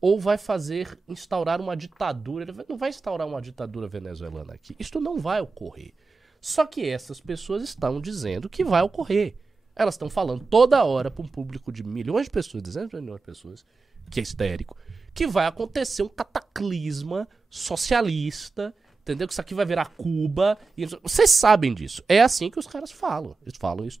ou vai fazer instaurar uma ditadura. Ele não vai instaurar uma ditadura venezuelana aqui. Isto não vai ocorrer. Só que essas pessoas estão dizendo que vai ocorrer. Elas estão falando toda hora para um público de milhões de pessoas, dezenas de milhões de pessoas, que é histérico, que vai acontecer um cataclisma socialista, entendeu? Que isso aqui vai virar Cuba. E... Vocês sabem disso. É assim que os caras falam. Eles falam isso o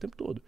tempo todo.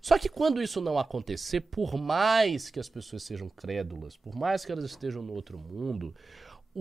Só que quando isso não acontecer, por mais que as pessoas sejam crédulas, por mais que elas estejam no outro mundo,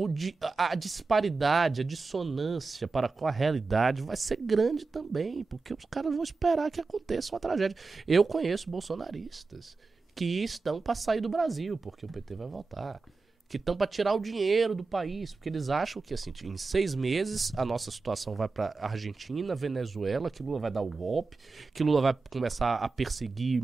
di a disparidade, a dissonância para com a realidade vai ser grande também, porque os caras vão esperar que aconteça uma tragédia. Eu conheço bolsonaristas que estão para sair do Brasil, porque o PT vai voltar que estão para tirar o dinheiro do país, porque eles acham que assim, em seis meses a nossa situação vai para Argentina, Venezuela, que Lula vai dar o golpe, que Lula vai começar a perseguir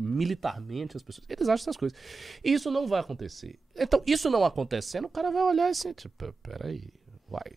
militarmente as pessoas. Eles acham essas coisas. E isso não vai acontecer. Então, isso não acontecendo, o cara vai olhar assim, tipo, peraí, vai,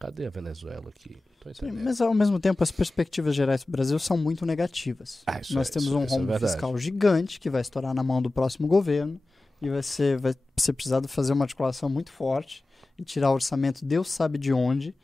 cadê a Venezuela aqui? Sim, mas ao mesmo tempo as perspectivas gerais do Brasil são muito negativas. Ah, Nós é, temos isso, um é rombo é fiscal gigante que vai estourar na mão do próximo governo e vai ser, vai ser precisado fazer uma articulação muito forte e tirar o orçamento Deus sabe de onde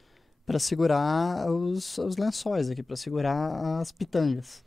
para segurar os, os lençóis aqui, para segurar as pitangas.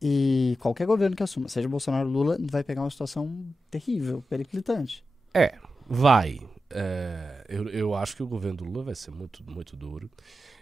E qualquer governo que assuma, seja Bolsonaro ou Lula, vai pegar uma situação terrível, periclitante. É, vai. É, eu, eu acho que o governo do Lula vai ser muito, muito duro.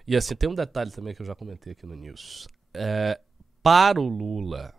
E assim, tem um detalhe também que eu já comentei aqui no News. É, para o Lula,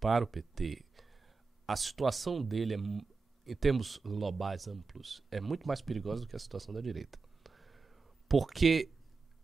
para o PT, a situação dele é em termos globais amplos, é muito mais perigosa do que a situação da direita. Porque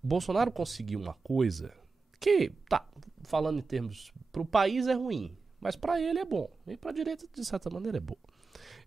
Bolsonaro conseguiu uma coisa que, tá, falando em termos. Para o país é ruim, mas para ele é bom. E para a direita, de certa maneira, é bom.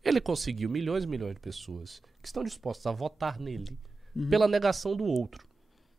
Ele conseguiu milhões e milhões de pessoas que estão dispostas a votar nele uhum. pela negação do outro.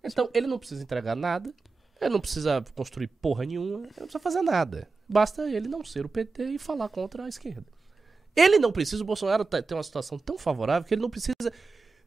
Então, ele não precisa entregar nada, ele não precisa construir porra nenhuma, ele não precisa fazer nada. Basta ele não ser o PT e falar contra a esquerda. Ele não precisa, o Bolsonaro tá, tem uma situação tão favorável que ele não precisa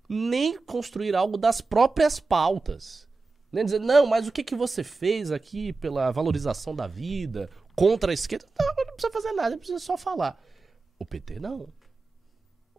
nem construir algo das próprias pautas. Nem dizer, não, mas o que, que você fez aqui pela valorização da vida, contra a esquerda? Não, não precisa fazer nada, ele precisa só falar. O PT não.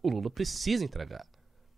O Lula precisa entregar.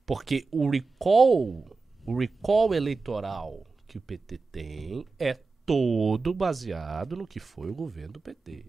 Porque o recall, o recall eleitoral que o PT tem é todo baseado no que foi o governo do PT.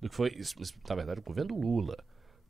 Do que foi, na verdade, o governo do Lula.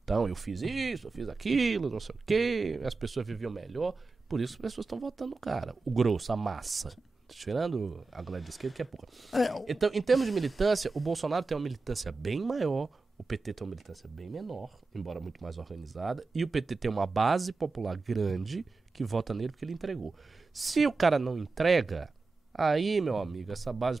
Então, eu fiz isso, eu fiz aquilo, não sei o quê, as pessoas viviam melhor. Por isso as pessoas estão votando no cara. O grosso, a massa. Tirando a galera de esquerda, que é pouca. É, então, em termos de militância, o Bolsonaro tem uma militância bem maior, o PT tem uma militância bem menor, embora muito mais organizada, e o PT tem uma base popular grande que vota nele porque ele entregou. Se o cara não entrega, aí, meu amigo, essa base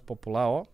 popular, ó,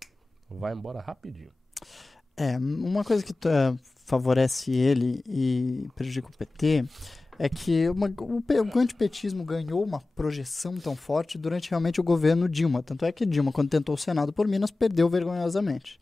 vai embora rapidinho. É, uma coisa que uh, favorece ele e prejudica o PT é que uma, o, o antipetismo ganhou uma projeção tão forte durante realmente o governo Dilma. Tanto é que Dilma, quando tentou o Senado por Minas, perdeu vergonhosamente.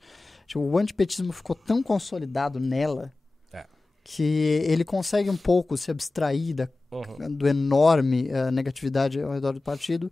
Tipo, o antipetismo ficou tão consolidado nela é. que ele consegue um pouco se abstrair da, uhum. do enorme uh, negatividade ao redor do partido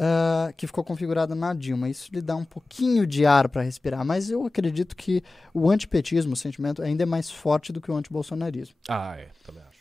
uh, que ficou configurada na Dilma. Isso lhe dá um pouquinho de ar para respirar, mas eu acredito que o antipetismo, o sentimento, ainda é mais forte do que o antibolsonarismo. Ah, é, também acho.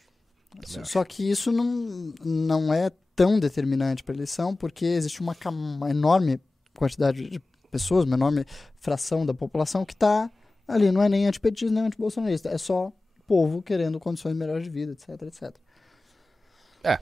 Também Só acho. que isso não, não é tão determinante para a eleição, porque existe uma, uma enorme quantidade de pessoas, uma enorme fração da população que está ali, não é nem antipetista nem antibolsonarista, é só o povo querendo condições melhores de vida, etc, etc. É.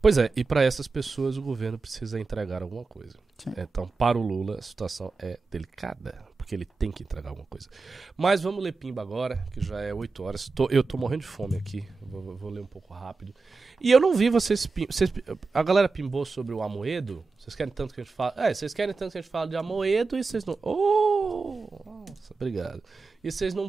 Pois é, e para essas pessoas o governo precisa entregar alguma coisa. Sim. Então, para o Lula, a situação é delicada, porque ele tem que entregar alguma coisa. Mas vamos ler Pimba agora, que já é 8 horas. Tô, eu tô morrendo de fome aqui, vou, vou, ler um pouco rápido. E eu não vi vocês, vocês, A galera pimbou sobre o Amoedo. Vocês querem tanto que a gente fale. É, vocês querem tanto que a gente fale de Amoedo e vocês não. Oh! Nossa, obrigado. E vocês não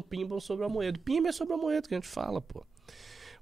pimbam sobre o Amoedo. Pimba é sobre o Amoedo que a gente fala, pô.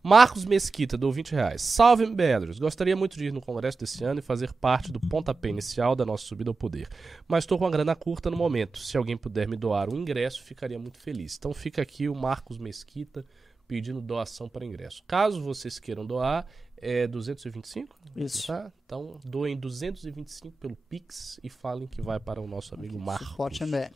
Marcos Mesquita, do 20 reais. Salve, Bedros. Gostaria muito de ir no congresso desse ano e fazer parte do pontapé inicial da nossa subida ao poder. Mas estou com uma grana curta no momento. Se alguém puder me doar um ingresso, ficaria muito feliz. Então fica aqui o Marcos Mesquita pedindo doação para ingresso. Caso vocês queiram doar, é 225? Isso. Tá? Então, doem 225 pelo Pix e falem que vai para o nosso amigo Marcos. Suporte MBL.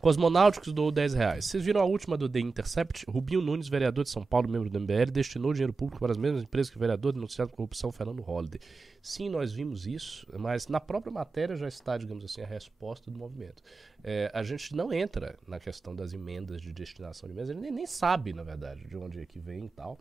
Cosmonáuticos doou 10 reais. Vocês viram a última do The Intercept? Rubinho Nunes, vereador de São Paulo, membro do MBL, destinou dinheiro público para as mesmas empresas que o vereador denunciado por corrupção Fernando Holliday. Sim, nós vimos isso, mas na própria matéria já está, digamos assim, a resposta do movimento. É, a gente não entra na questão das emendas de destinação de emendas, a gente nem, nem sabe, na verdade, de onde é que vem e tal.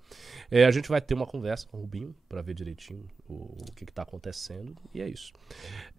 É, a gente vai ter uma conversa com o Rubinho para ver direitinho o, o que está acontecendo, e é isso.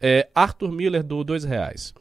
É, Arthur Miller doou 2 reais.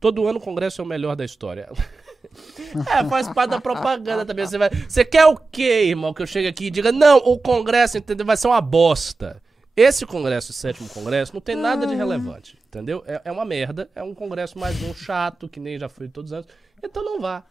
Todo ano o Congresso é o melhor da história. é, faz parte da propaganda também. Você, vai, você quer o quê, irmão? Que eu chegue aqui e diga, não, o Congresso, entendeu? Vai ser uma bosta. Esse Congresso, o sétimo Congresso, não tem nada de relevante, entendeu? É, é uma merda, é um Congresso mais um chato, que nem já foi todos os anos. Então não vá.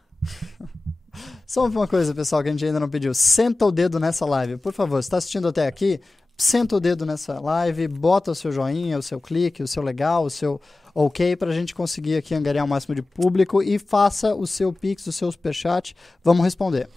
Só uma coisa, pessoal, que a gente ainda não pediu. Senta o dedo nessa live. Por favor, você está assistindo até aqui? Senta o dedo nessa live, bota o seu joinha, o seu clique, o seu legal, o seu ok, para a gente conseguir aqui angariar o máximo de público e faça o seu pix, o seu superchat. Vamos responder.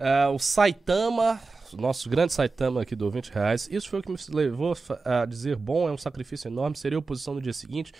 Uh, o Saitama, nosso grande Saitama aqui do 20 reais. Isso foi o que me levou a dizer: bom, é um sacrifício enorme, seria oposição no dia seguinte,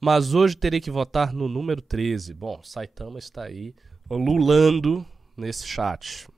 mas hoje terei que votar no número 13. Bom, Saitama está aí lulando nesse chat.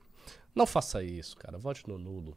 Não faça isso, cara. Vote no nulo.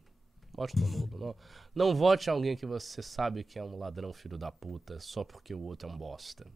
Vote no nulo. Não. Não vote em alguém que você sabe que é um ladrão filho da puta só porque o outro é um bosta.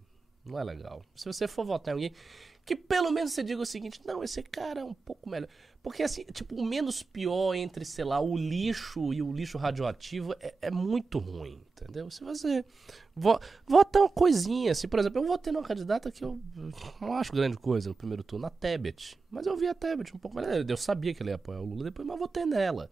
Não é legal. Se você for votar em alguém que pelo menos você diga o seguinte: não, esse cara é um pouco melhor. Porque, assim, tipo, o menos pior entre, sei lá, o lixo e o lixo radioativo é, é muito ruim, entendeu? Se você vo vota uma coisinha, assim, por exemplo, eu votei numa candidata que eu não acho grande coisa no primeiro turno, a Tebet. Mas eu vi a Tebet um pouco melhor. Eu sabia que ele ia apoiar o Lula depois, mas votei nela.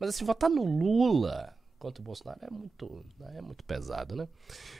Mas assim, votar no Lula contra o Bolsonaro é muito, é muito pesado, né?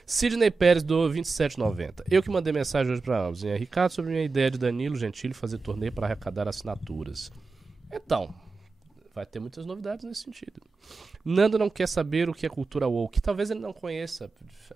Sidney Pérez do 2790. Eu que mandei mensagem hoje para ambos, hein? Ricardo, sobre minha ideia de Danilo Gentili fazer torneio para arrecadar assinaturas. Então, vai ter muitas novidades nesse sentido. Nando não quer saber o que é cultura woke. Talvez ele não conheça.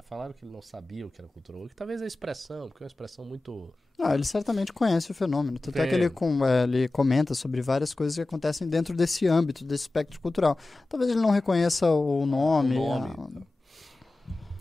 Falaram que ele não sabia o que era cultura woke. Talvez a expressão, porque é uma expressão muito. Ah, ele certamente conhece o fenômeno. Tanto é que ele, com, é, ele comenta sobre várias coisas que acontecem dentro desse âmbito, desse espectro cultural. Talvez ele não reconheça o nome. O nome. A...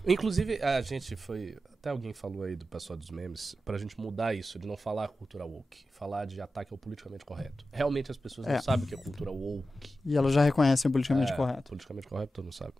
Inclusive, a gente foi até alguém falou aí do pessoal dos memes, pra gente mudar isso, de não falar cultura woke, falar de ataque ao politicamente correto. Realmente as pessoas é. não sabem o que é cultura woke. E elas já reconhecem o politicamente é, correto. Politicamente correto, todo mundo sabe.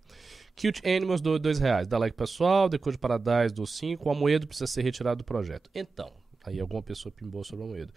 Cute Animals do dois reais. Dá like pessoal, Decode Paradise do 5. O Amoedo precisa ser retirado do projeto. Então, aí alguma pessoa pimbou sobre o Amoedo.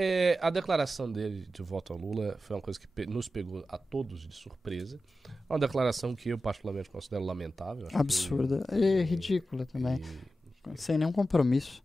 É, a declaração dele de voto ao Lula foi uma coisa que pe nos pegou a todos de surpresa. É uma declaração que eu particularmente considero lamentável. Absurda. Que, e ridícula também. E, Sem nenhum compromisso.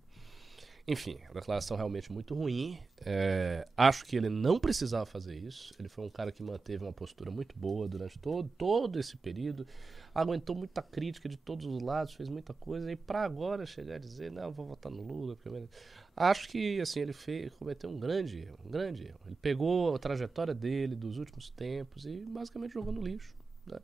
Enfim, a declaração realmente muito ruim. É, acho que ele não precisava fazer isso. Ele foi um cara que manteve uma postura muito boa durante todo, todo esse período. Aguentou muita crítica de todos os lados, fez muita coisa. E para agora chegar a dizer, não, vou votar no Lula. Porque... Acho que assim ele fez, cometeu um grande erro, um grande erro. Ele pegou a trajetória dele dos últimos tempos e basicamente jogou no lixo. Né?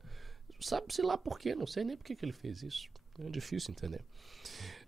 Sabe-se lá por quê, não sei nem por que, que ele fez isso. É difícil entender.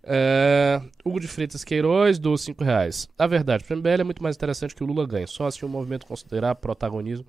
É, Hugo de Freitas Queiroz, do 5 reais. A verdade, para o MBL é muito mais interessante que o Lula ganhe. Só se o movimento considerar protagonismo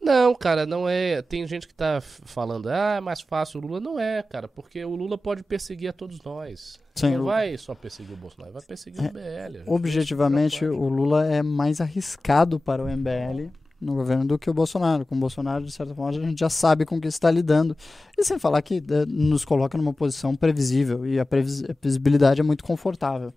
não, cara, não é. Tem gente que tá falando, ah, é mais fácil o Lula. Não é, cara, porque o Lula pode perseguir a todos nós. Sim, não vai só perseguir o Bolsonaro, vai perseguir é, o MBL. Objetivamente, o Lula é mais arriscado para o MBL no governo do que o Bolsonaro. Com o Bolsonaro, de certa forma, a gente já sabe com o que está lidando. E sem falar que eh, nos coloca numa posição previsível e a previsibilidade é muito confortável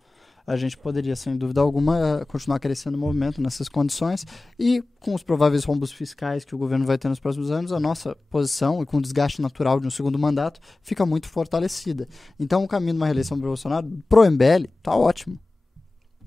a gente poderia, sem dúvida alguma, continuar crescendo o movimento nessas condições e com os prováveis rombos fiscais que o governo vai ter nos próximos anos, a nossa posição e com o desgaste natural de um segundo mandato fica muito fortalecida. Então, o caminho de uma reeleição do Bolsonaro pro MBL tá ótimo.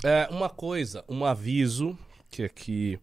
É, uma coisa, um aviso que aqui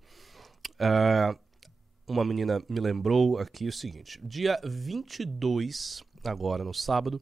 uh, uma menina me lembrou aqui o seguinte: dia 22, agora no sábado,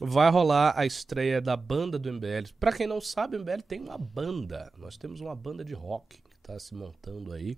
vai rolar a estreia da banda do MBL. Para quem não sabe, o MBL tem uma banda. Nós temos uma banda de rock que está se montando aí.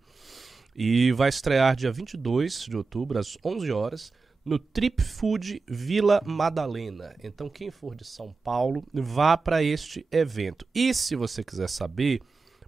E vai estrear dia 22 de outubro, às 11 horas, no Trip Food Vila Madalena. Então, quem for de São Paulo, vá para este evento. E se você quiser saber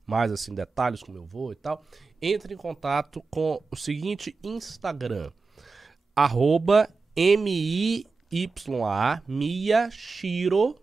mais assim detalhes como eu vou e tal, entre em contato com o seguinte Instagram arroba M-I-Y-A, Miyashiro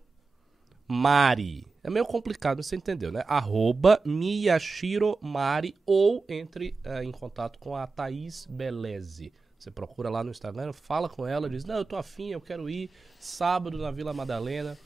Mari. É meio complicado, você entendeu, né? Arroba Miyashiro Mari ou entre eh, em contato com a Thaís Beleze. Você procura lá no Instagram, fala com ela, diz: Não, eu tô afim, eu quero ir sábado na Vila Madalena,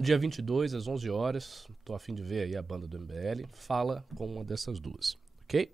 dia 22, às 11 horas. Tô afim de ver aí a banda do MBL. Fala com uma dessas duas, ok?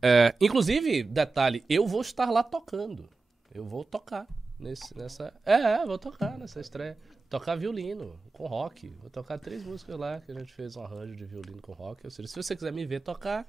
É, inclusive, detalhe, eu vou estar lá tocando. Eu vou tocar nesse, nessa. É, vou tocar nessa estreia. Tocar violino com rock. Vou tocar três músicas lá que a gente fez um arranjo de violino com rock. Ou seja, se você quiser me ver tocar,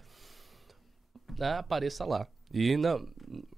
né, apareça lá. E não,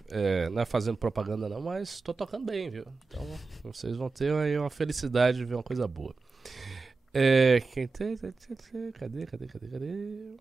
é, não é fazendo propaganda não, mas estou tocando bem, viu? Então vocês vão ter aí uma felicidade de ver uma coisa boa. É, quem tem, cadê, cadê, cadê, cadê?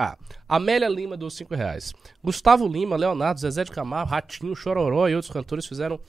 Ah, Amélia Lima dos 5 reais. Gustavo Lima, Leonardo, Zezé de Camargo, Ratinho, Chororó e outros cantores fizeram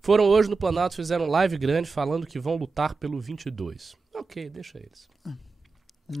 foram hoje no Planalto, fizeram live grande falando que vão lutar pelo 22. Ok, deixa eles.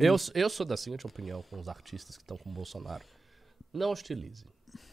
Eu, eu sou da seguinte opinião com os artistas que estão com o Bolsonaro. Não hostilizem.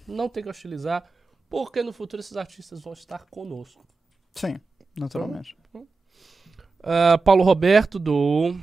Não tem que hostilizar, porque no futuro esses artistas vão estar conosco. Sim, naturalmente. Ah, Paulo Roberto do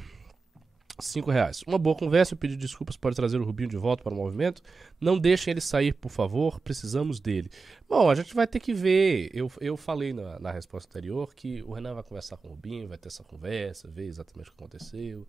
5 reais. Uma boa conversa, eu pedi desculpas pode trazer o Rubinho de volta para o movimento. Não deixem ele sair, por favor, precisamos dele. Bom, a gente vai ter que ver. Eu, eu falei na, na resposta anterior que o Renan vai conversar com o Rubinho, vai ter essa conversa, ver exatamente o que aconteceu.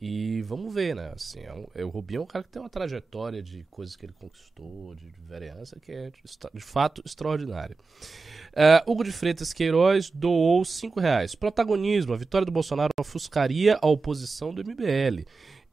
E vamos ver, né? Assim, é um- é, o Rubinho é um cara que tem uma trajetória de coisas que ele conquistou, de, de vereança, que é de, de fato extraordinária. Ah, Hugo de Freitas Queiroz doou 5 reais. Protagonismo: a vitória do Bolsonaro ofuscaria a oposição do MBL.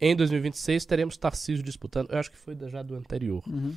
Em 2026 teremos Tarcísio disputando. Eu acho que foi já do anterior. Uhum.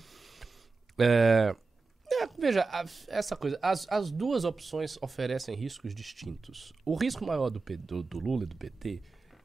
É, é, veja, a- essa coisa. As, as duas opções oferecem riscos distintos. O risco maior do, do- do Lula e do PT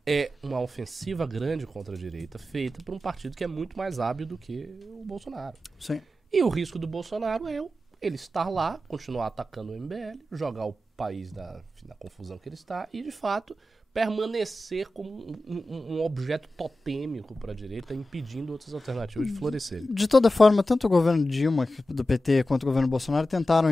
é uma ofensiva grande contra a direita feita por um partido que é muito mais hábil do que o Bolsonaro. Sim. E o risco do Bolsonaro é ele estar lá, continuar atacando o MBL, jogar o país na, na confusão que ele está e, de fato, permanecer como um, um- objeto totêmico para a direita, impedindo outras alternativas de florescerem. De toda forma, tanto o governo Dilma do PT quanto o governo Bolsonaro tentaram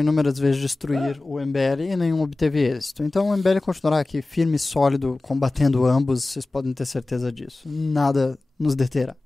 inúmeras vezes destruir o MBL e nenhum obteve êxito. Então o MBL continuará aqui firme e sólido, combatendo ambos, vocês podem ter certeza disso. Nada nos deterá.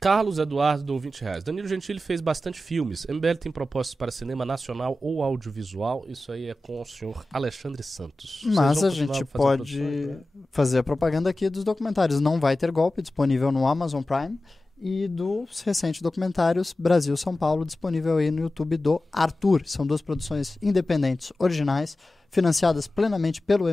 Carlos Eduardo do 20 reais. Danilo Gentili fez bastante filmes. MBL tem propostas para cinema nacional ou audiovisual. Isso aí é com o senhor Alexandre Santos. Mas a gente pode né? fazer a propaganda aqui dos documentários. Não vai ter golpe, disponível no Amazon Prime. E dos recentes documentários Brasil-São Paulo, disponível aí no YouTube do Arthur. São duas produções independentes, originais, financiadas plenamente pelo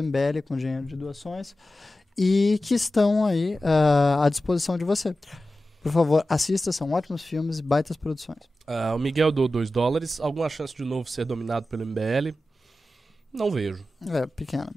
MBL com dinheiro de doações e que estão aí ah, à disposição de você. Por favor, assista, são ótimos filmes e baitas produções. Ah, o Miguel deu 2 dólares. Alguma chance de novo ser dominado pelo MBL? Não vejo. É, pequena.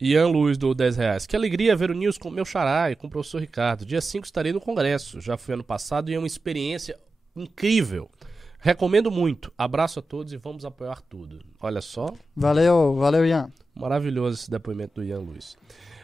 Ian Luiz do 10 reais. Que alegria ver o News com o meu xará e com o professor Ricardo. Dia 5 estarei no congresso. Já fui ano passado e é uma experiência incrível. Recomendo muito. Abraço a todos e vamos apoiar tudo. Olha só, Valeu, valeu, Ian. maravilhoso esse depoimento do Ian Luiz.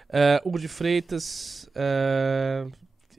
É, Hugo de Freitas. é,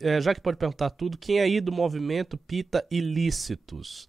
é, já que pode perguntar tudo, quem aí do movimento pita ilícitos?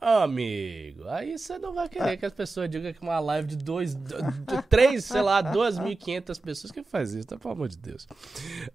Amigo, aí você não vai querer que as pessoas digam que uma live de dois, de, de três, sei lá, 2.500 pessoas que faz isso, tá? pelo amor de Deus.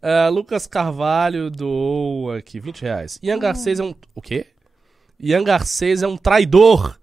Ah, Lucas Carvalho doou aqui 20 reais. Ian Garcês é um. O quê? Ian Garcês é um traidor.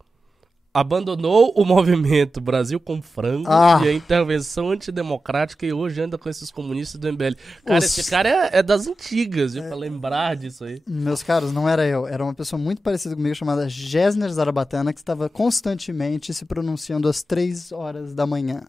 Abandonou o movimento Brasil com frango Ah. e a intervenção antidemocrática e hoje anda com esses comunistas do MBL. Cara, Os- esse cara é, é das antigas, viu? Pra lembrar disso aí. Meus caros, não era eu. Era uma pessoa muito parecida comigo chamada Gesner Zarabatana, que estava constantemente se pronunciando às três horas da manhã.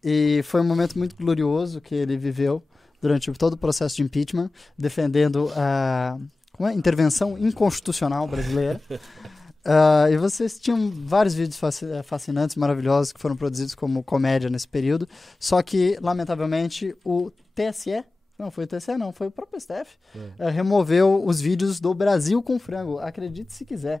E foi um momento muito glorioso que ele viveu durante todo o processo de impeachment, defendendo a como é? intervenção inconstitucional brasileira. Ah, e vocês tinham vários vídeos eh, fascinantes, maravilhosos, que foram produzidos como comédia nesse período. Só que, lamentavelmente, o TSE, não foi o TSE, não, foi o próprio STF, eh, removeu os vídeos do Brasil com frango. Acredite se quiser.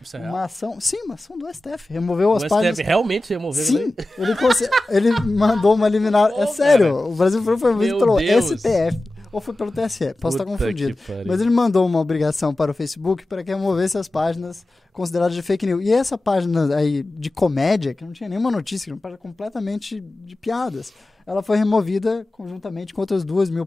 Isso é real. Uma ação, sim, uma ação do STF. Removeu O as STF páginas. realmente removeu Sim, né? ele, ele mandou uma liminar. Pô, é sério, cara. o Brasil foi Meu pelo Deus. STF. Ou foi pelo TSE. Posso estar Puta confundido. que pariu. Mas ele mandou uma obrigação para o Facebook para que removesse as páginas consideradas de fake news. E essa página aí de comédia, que não tinha nenhuma notícia, que era uma página completamente de piadas, ela foi removida conjuntamente com outras duas mil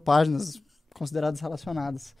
páginas consideradas relacionadas.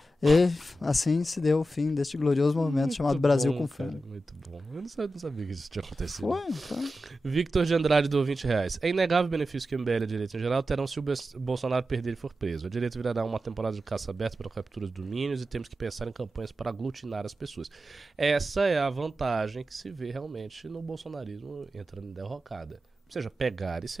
E assim se deu o fim deste glorioso movimento Muito chamado Brasil bom, com cara, Fome. Muito bom. Eu não sabia, não sabia que isso tinha acontecido. Foi, foi. Victor de Andrade do 20 reais. É inegável o benefício que o MBL e a direita em geral terão se o Bolsonaro perder e for preso. A direita virará uma temporada de caça aberta para captura de domínios e temos que pensar em campanhas para aglutinar as pessoas. Essa é a vantagem que se vê realmente no bolsonarismo entrando em derrocada. Seja, pegar esse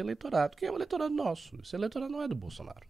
eleitorado, que é um eleitorado nosso. Esse eleitorado não é do Bolsonaro.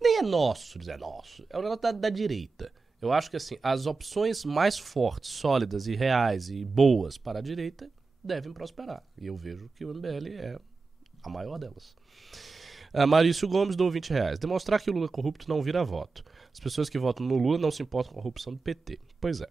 Nem é nosso, dizer nosso. É o eleitorado da direita. Eu acho que assim, as opções mais fortes, sólidas e reais e boas para a direita devem prosperar. E eu vejo que o MBL é a maior delas. Ah, Marício Gomes dou 20 reais. Demonstrar que o Lula é corrupto não vira voto. As pessoas que votam no Lula não se importam com a corrupção do PT. Pois é.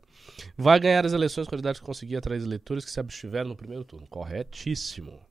Vai ganhar as eleições com a quantidade que conseguir atrair eleitores que se abstiveram no primeiro turno. Corretíssimo.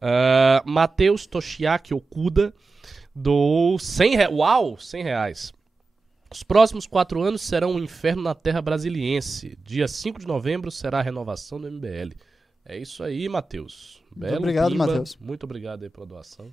Ah, Matheus Toshiaki Okuda do 100 reais. Uau, 100 reais. Os próximos quatro anos serão um inferno na terra brasiliense. Dia 5 de novembro será a renovação do MBL. É isso aí, Matheus. Belo obrigado. Matheus. Muito obrigado aí pela doação.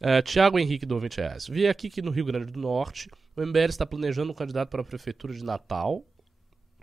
É, Tiago Henrique do 20 reais. Vi aqui que no Rio Grande do Norte o MBL está planejando um candidato para a prefeitura de Natal.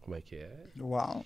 Como é que é? Uau.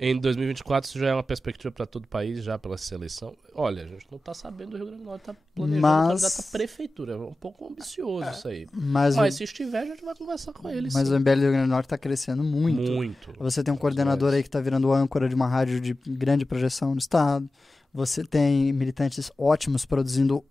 Em 2024, isso já é uma perspectiva para todo o país, já pela seleção. Olha, a gente não está sabendo do Rio Grande do Norte, está planejando um Mas- candidato à prefeitura. É um pouco ambicioso isso aí. Mas, Mas o, se estiver, a gente vai conversar com ele. mas sim. o MBL do Rio Grande do Norte está crescendo muito. Muito. Você tem um coordenador aí que está virando âncora de uma rádio de grande projeção no estado. Você tem militantes ótimos produzindo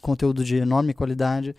conteúdo de enorme qualidade.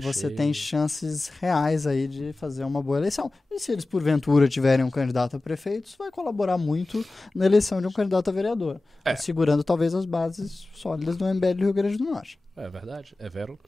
Você tem chances reais aí de fazer uma boa eleição. E se eles, porventura, tiverem um candidato a prefeito, isso vai colaborar muito na eleição de um candidato a vereador. É. Segurando talvez as bases sólidas do MBL do Rio Grande do Norte. É verdade, é vero.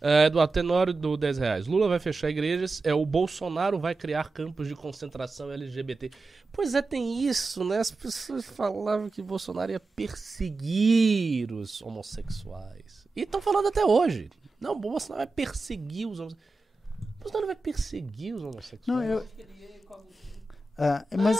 É, Eduardo Tenório do 10 reais. Lula vai fechar igrejas, é o Bolsonaro vai criar campos de concentração LGBT. Pois é, tem isso, né? As pessoas falavam que Bolsonaro ia perseguir os homossexuais. E estão falando até hoje. Não, o Bolsonaro vai perseguir os homossexuais. O Bolsonaro vai perseguir os homossexuais. Não, eu. É, mas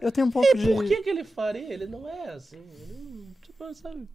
eu tenho um pouco E de. por que, que ele faria? Ele não é assim. Ele tipo, sabe?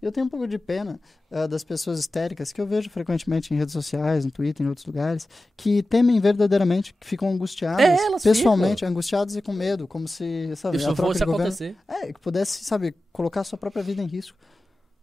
Eu tenho um pouco de pena ah, das pessoas histéricas que eu vejo frequentemente em redes sociais, no Twitter, em outros lugares, que temem verdadeiramente, que ficam angustiadas, É, elas pessoalmente, angustiadas e com medo, como se, sabe, Isso fosse acontecer. É, que pudesse, sabe, colocar a sua própria vida em risco.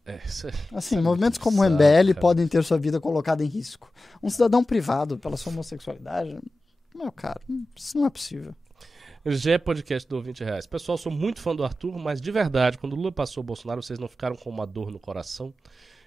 É, é- Assim, movimentos como o MBL podem ter sua vida colocada em risco. Um cidadão privado pela sua homossexualidade, meu cara, isso não é possível. G Podcast do 20 reais. Pessoal, sou muito fã do Arthur, mas de verdade, quando o Lula passou o Bolsonaro, vocês não ficaram com uma dor no coração?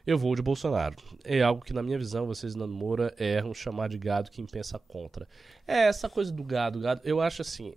Eu vou de Bolsonaro. É algo que, na minha visão, vocês, Nando Moura, erram chamar de gado quem pensa contra. É, essa coisa do gado, gado, eu acho assim,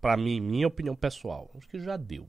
pra mim, minha opinião pessoal, acho que já deu.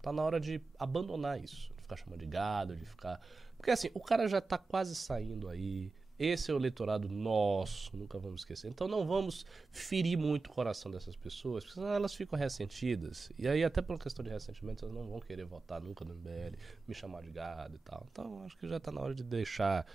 Tá na hora de abandonar isso. De ficar chamando de gado, de ficar. Porque assim, o cara já tá quase saindo aí. Esse é o eleitorado nosso, nunca vamos esquecer. Então não vamos ferir muito o coração dessas pessoas, porque senão elas ficam ressentidas. E aí, até por uma questão de ressentimento, elas não vão querer votar nunca no MBL, me chamar de gado e tal. Então acho que já tá na hora de deixar,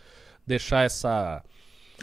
deixar essa,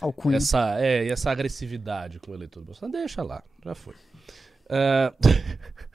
Alcunha. essa, é, essa agressividade com o eleitor do Bolsonaro. Deixa lá, já foi. Ah,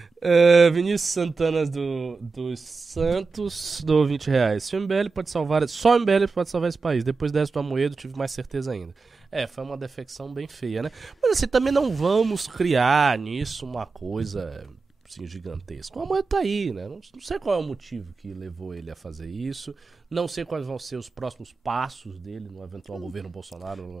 ah, Vinícius Santana do, dos Santos do 20 reais. Se o MBL pode salvar. Só o MBL pode salvar esse país. Depois dessa do Amoedo, tive mais certeza ainda. É, foi uma defecção bem feia, né? Mas assim, também não vamos criar nisso uma coisa assim, gigantesca. O Amoedo tá aí, né? Não, não sei qual é o motivo que levou ele a fazer isso. Não sei quais vão ser os próximos passos dele no eventual governo Bolsonaro.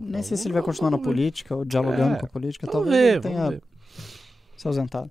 Nem sei se ele vai continuar na política ou dialogando É, com a política. Vamos Talvez ver, ele vamos tenha ver. Se ausentado.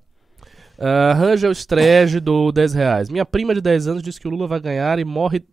Uh, Rangel Strege do 10 reais. Minha prima de 10 anos disse que o Lula vai ganhar e morre.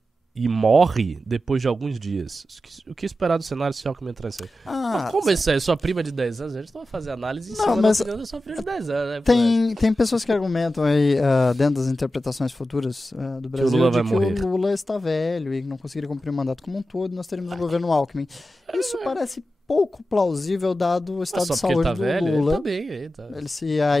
E morre depois de alguns dias. O que- O que esperar do cenário social que me entra isso aí? Ah, Mas como isso aí? Sua prima de 10 anos? A gente não vai fazer análise em Não, cima mas- da da sua prima de 10 anos, né? Tem, tem pessoas que argumentam aí, ah, dentro das interpretações futuras ah, do Brasil, Lula de vai que morrer. o Lula está velho e não conseguiria cumprir o mandato como um todo, nós teríamos um governo Alckmin. Isso parece pouco plausível dado o estado só de ele saúde tá do velho, Lula. ele tá bem. Ele tá... Ele, se a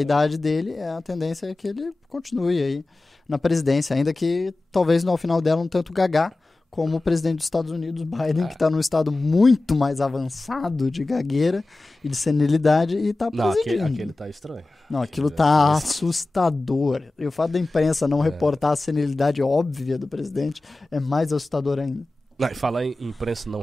idade dele, é a tendência é que ele continue aí na presidência, ainda que talvez no final dela um tanto gagá, como o presidente dos Estados Unidos, Biden, que está num estado muito mais avançado de gagueira e de senilidade e está Não, aquele, presidindo. aquele tá estranho. Não, aquilo Aquele tá é- assustador. E o fato da imprensa não reportar a senilidade óbvia do presidente é mais assustador ainda. Não, e falar em imprensa não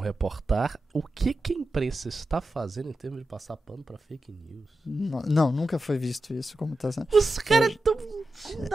reportar, o que, que a imprensa está fazendo em termos de passar pano para fake news? Não, não, nunca foi visto isso como tá sendo. Os caras estão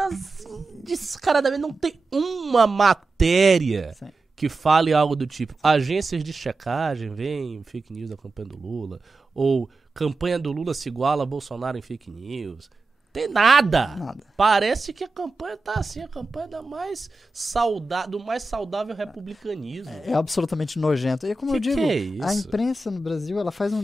assim, descaradamente. Não tem uma matéria Sim. que fale algo do tipo: agências de checagem veem fake news da campanha do Lula, ou campanha do Lula se iguala a Bolsonaro em fake news. Tem nada. Nada. Parece que a campanha tá assim, a campanha da mais sauda do mais saudável republicanismo. É absolutamente nojento. E como Que eu digo, é a imprensa no Brasil ela faz um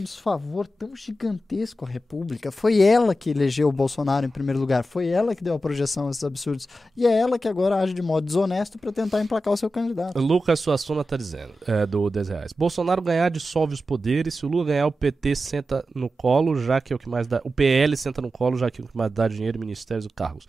desfavor tão gigantesco à República. Foi ela que elegeu o Bolsonaro em primeiro lugar. Foi ela que deu a projeção a esses absurdos. E é ela que agora age de modo desonesto para tentar emplacar o seu candidato. Lucas Suassuna tá dizendo, é, do 10 reais. Bolsonaro ganhar dissolve os poderes. Se o Lula ganhar, o PT senta no colo, já que é o que mais dá. O PL senta no colo, já que é o que mais dá dinheiro, ministérios e cargos.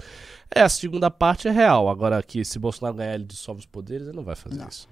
É, a segunda parte é real. Agora aqui, se Bolsonaro ganhar, ele dissolve os poderes, ele não vai fazer Não. isso.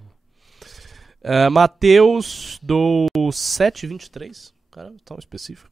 É, Matheus do 723. Cara, tão específico.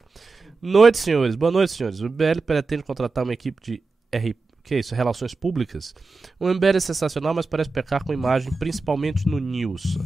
Noite, senhores. Boa noite, senhores. O MBL pretende contratar uma equipe de RP. Que é isso? Relações públicas? O MBL é sensacional, mas parece pecar com imagem, principalmente no news.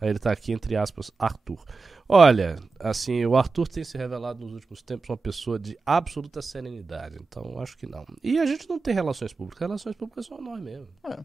Aí ele tá aqui, entre aspas, Arthur. Olha, assim, o Arthur tem se revelado nos últimos tempos uma pessoa de absoluta serenidade. Então, acho que não. E a gente não tem relações públicas. Relações públicas são nós mesmo. É.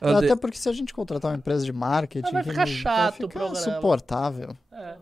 Ande- Até porque se a gente contratar uma empresa de marketing, Ah, vai que ficar vai chato o ficar programa. insuportável. É.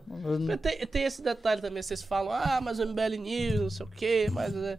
Tem, tem esse detalhe também, vocês falam, ah, mas o MBL News, não sei o quê, mas. é,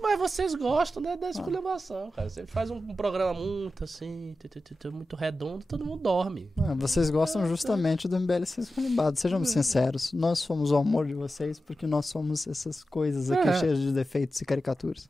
Mas vocês gostam né, da esculhambação, cara. Você faz um, um programa muito assim, tu, tu, tu, tu, muito redondo, todo mundo dorme. Ah, Vocês gostam justamente do MBL ser esculhambado. Sejamos sinceros. Nós somos o amor de vocês porque nós somos essas coisas aqui É. cheias de defeitos e caricaturas.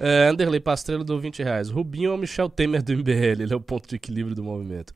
É, Anderley Pastrello deu 20 reais. Rubinho é o Michel Temer do MBL, ele é o ponto de equilíbrio do movimento.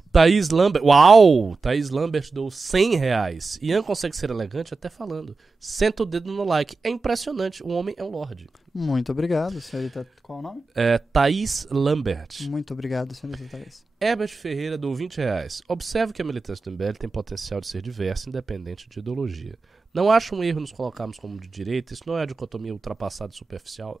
Thaís Lambert, uau! Thaís Lambert deu 100 reais. Ian consegue ser elegante até falando. Senta o dedo no like. É impressionante, o homem é um lorde. Muito obrigado, senhorita. Qual o nome? É, Thaís Lambert. Muito obrigado, senhorita Thaís. Herbert Ferreira deu 20 reais. Observe que a militância do MBL tem potencial de ser diversa, independente de ideologia. Não acho um erro nos colocarmos como de direita, isso não é a dicotomia ultrapassada e superficial.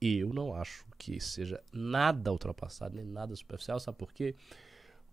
Eu não acho que seja nada ultrapassado, nem nada superficial, sabe por quê?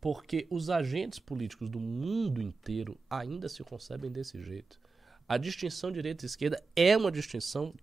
Porque os agentes políticos do mundo inteiro ainda se concebem desse jeito. A distinção direita e esquerda é uma distinção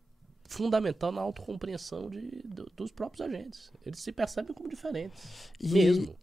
fundamental na autocompreensão de, do- dos próprios agentes. Eles se percebem como diferentes. E- Mesmo.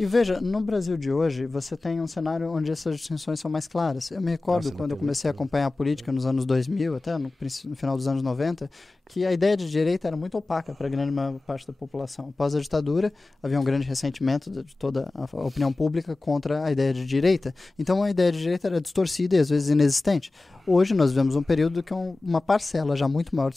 E veja, no Brasil de hoje, você tem um cenário onde essas distinções são mais claras. Eu me recordo Nossa, quando eu comecei a né? acompanhar a política nos anos 2000, até no, no final dos anos 90, que a ideia de direita era muito opaca para a grande maior parte da população. Após a ditadura, havia um grande ressentimento de de toda a opinião pública contra a ideia de direita. Então, a ideia de direita era distorcida e às vezes inexistente. Hoje, nós vivemos um período que um- uma parcela já muito maior da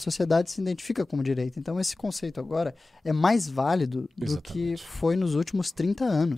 sociedade se identifica como direita. Então, esse conceito agora é mais válido do que Exatamente. foi nos últimos 30 anos.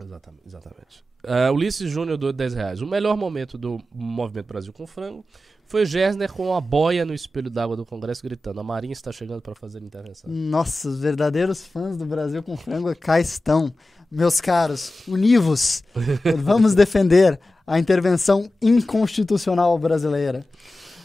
Exatamente. exatamente. Ah, Ulisses Júnior doou 10 reais. O melhor momento do Movimento Brasil com Frango foi Gessner com a boia no espelho d'água do Congresso gritando: A Marinha está chegando para fazer intervenção. Nossa, os verdadeiros fãs do Brasil com frango cá estão. Meus caros, univos, vamos defender a intervenção inconstitucional brasileira.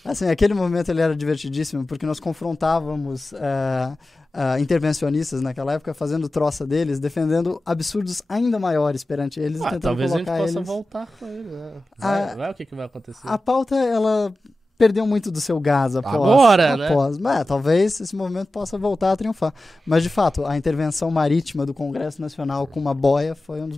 Assim, aquele momento ele era divertidíssimo, porque nós confrontávamos eh, ah, intervencionistas naquela época, fazendo troça deles, defendendo absurdos ainda maiores perante eles, Ah, tentando talvez a gente possa eles... voltar com ele. né? Vai, Ah, vai, o que, que vai acontecer? A pauta, ela perdeu muito do seu gás após. Agora, né? após. Mas, é, talvez esse movimento possa voltar a triunfar. Mas, de fato, a intervenção marítima do Congresso Nacional com uma boia foi um dos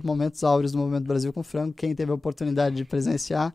momentos áureos do Movimento Brasil com Frango. Quem teve a oportunidade de presenciar,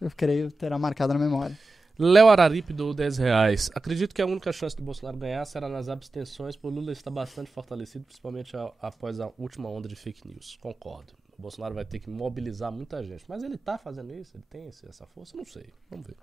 eu creio, terá marcado na memória. Léo Araripe doou 10 reais. Acredito que a única chance de Bolsonaro ganhar será nas abstenções, pois Lula está bastante fortalecido, principalmente a- após a última onda de fake news. Concordo. O Bolsonaro vai ter que mobilizar muita gente. Mas ele tá fazendo isso? Ele tem essa força? Não sei. Vamos ver.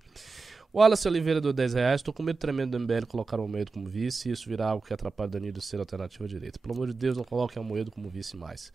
O Wallace Oliveira do 10 reais. Tô com medo tremendo do MBL colocar o Almoedo como vice e isso virar algo que atrapalhe Danilo ser alternativa à direita. Pelo amor de Deus, não coloque o Almoedo como vice mais.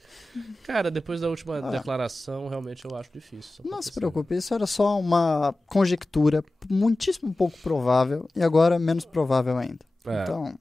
Cara, depois da última Ah. declaração, realmente eu acho difícil. Não se preocupe, isso era só uma conjectura muitíssimo pouco provável e agora menos provável ainda. É. Então,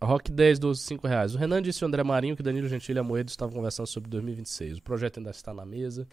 Rock 10, 12, 5 reais. O Renan disse ao André Marinho que Danilo Gentili e Amoedo estavam conversando sobre 2026. O projeto ainda está na mesa.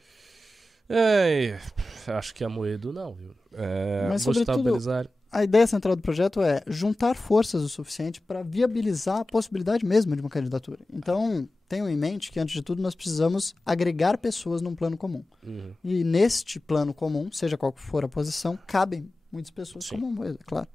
É, acho que Amoedo não, viu? É, Mas, Gustavo sobretudo, Belisário. A ideia central do projeto é juntar forças o suficiente para viabilizar a possibilidade mesmo de uma candidatura. Então, tenham em mente que, antes de tudo, nós precisamos agregar pessoas num plano comum. Uhum. E neste plano comum, seja qual for a posição, cabem muitas pessoas Sim. como Moedo, claro.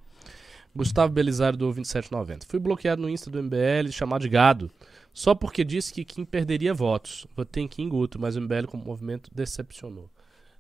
Gustavo Belisário do 2790. Fui bloqueado no Insta do MBL, chamado de gado, só porque disse que Kim perderia votos. Votei em Kim Guto, mas o MBL como movimento decepcionou.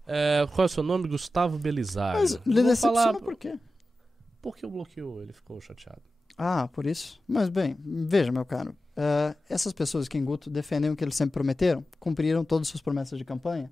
É, qual é o seu nome? Gustavo Belisário. Mas vou decepciona falar por quê? porque o bloqueou, ele ficou chateado. Ah, por isso? Mas bem, veja, meu caro. eh, essas pessoas que em Guto defendem o que eles sempre prometeram, cumpriram todas as suas promessas de campanha,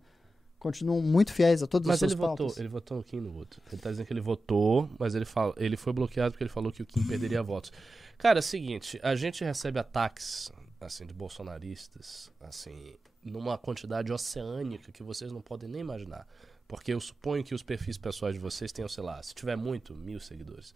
continuam muito fiéis a todas Mas as suas ele votou, pautas. ele votou no Kim no Guto. Ele tá dizendo que ele votou, mas ele, fala, ele foi bloqueado porque ele falou que o Kim perderia votos. Cara, é o seguinte, a gente recebe ataques, assim, de bolsonaristas, assim, numa quantidade oceânica que vocês não podem nem imaginar. Porque eu suponho que os perfis pessoais de vocês tenham, sei lá, se tiver muito, mil seguidores.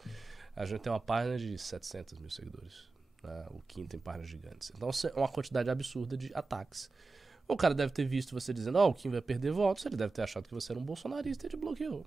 A gente tem uma página de 700 mil seguidores. né? O Kim tem páginas gigantes. Então é uma quantidade absurda de ataques. O cara deve ter visto você dizendo, ó, o Kim vai perder votos, ele deve ter achado que você era um bolsonarista e te bloqueou.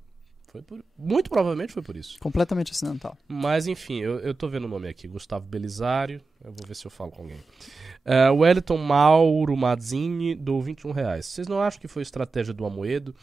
Foi por... Muito provavelmente foi por isso. Completamente acidental. Mas enfim, eu, eu tô vendo o nome aqui, Gustavo Belisário. Eu vou ver se eu falo com alguém. É, Wellington Mauro Mazzini do 21 reais. Vocês não acham que foi estratégia do Amoedo?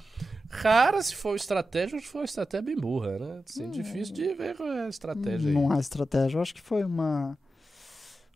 Cara, se for estratégia, acho que foi uma estratégia bem burra, né? Assim, difícil de ver qual é a estratégia aí. Não há estratégia. Eu acho que foi uma.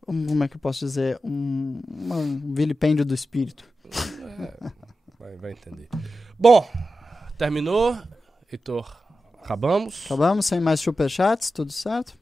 um- como é que eu posso dizer? Um, uma- um vilipêndio do espírito. É, vai, vai entender. Bom, terminou. Heitor, acabamos. Acabamos sem mais superchats, tudo certo?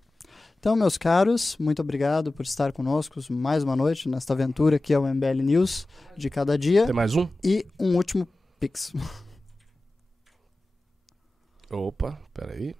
Então, meus caros, muito obrigado por estar conosco mais uma noite nesta aventura que é o MBL News de cada dia. Tem mais um? E um último Pix. Opa, peraí.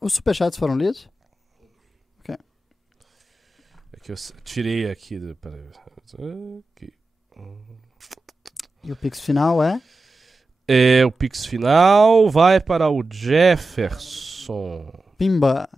Os superchats foram lidos? É que eu tirei aqui. Do, peraí. Aqui. E o Pix final é? É, o Pix final vai para o Jefferson. Pimba.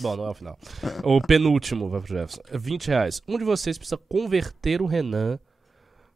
Bom, não é o final. O penúltimo vai pro Jefferson. É 20 reais. Um de vocês precisa converter o Renan.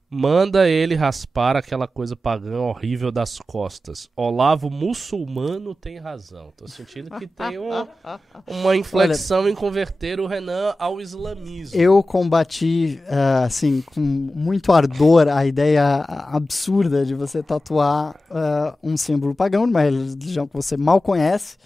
Manda ele raspar aquela coisa pagã horrível das costas. Olavo muçulmano tem razão. Tô sentindo que tem um- uma inflexão em converter o Renan ao islamismo. Eu combati, ah, assim, com muito ardor a ideia absurda de você tatuar ah, um símbolo pagão, numa religião que você mal conhece.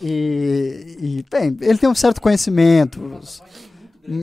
E, e, bem, ele tem um certo conhecimento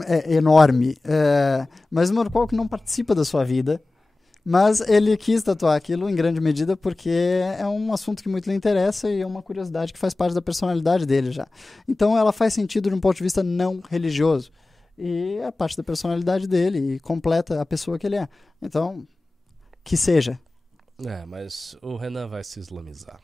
é, enorme, é, mas no qual que não participa da sua vida. Mas ele quis tatuar aquilo em grande medida porque é um assunto que muito lhe interessa e é uma curiosidade que faz parte da personalidade dele já. Então ela faz sentido de um ponto de vista não religioso. E é parte da personalidade dele e completa a pessoa que ele é. Então, que seja. É, mas o Renan vai se islamizar.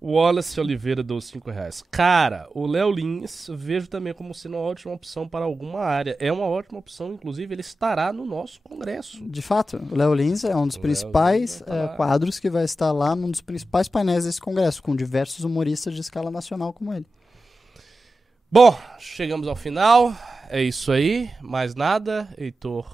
Wallace Oliveira deu 5 reais. Cara, o Léo Lins vejo também como sendo uma ótima opção para alguma área. É uma ótima opção, inclusive ele estará no nosso congresso. De fato, o Léo Lins é um dos principais lá. quadros que vai estar lá num dos principais painéis desse congresso, com diversos humoristas de escala nacional como ele. Bom, chegamos ao final. É isso aí. Mais nada, Heitor.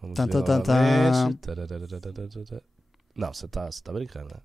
Vamos Tan, tan, tan. Não, você tá, você tá brincando, né?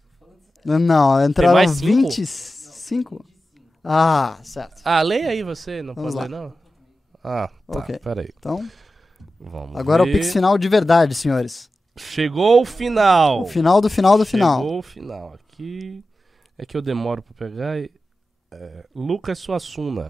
Não, entraram mais cinco? 25? Ah, certo. Ah, leia aí você, não Vamos pode lá. ler não? Ah, tá, Ok. peraí. Então, Vamos agora ver. o Pix final de verdade, senhores. Chegou o final. O final do final do final. Chegou o final. Aqui é que eu demoro pra pegar. e- É, Lucas Suassuna,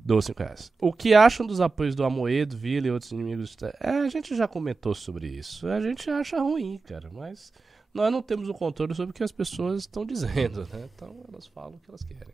12 5 reais. O que acham dos apoios do Amoedo, Vila e outros inimigos? É, a gente já comentou sobre isso. A gente acha ruim, cara, mas nós não temos o controle sobre o que as pessoas estão dizendo, né? Então elas falam o que elas querem.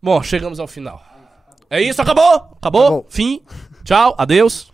Bom, chegamos ao final. É isso, acabou! Acabou! Acabou. Fim! Tchau, adeus!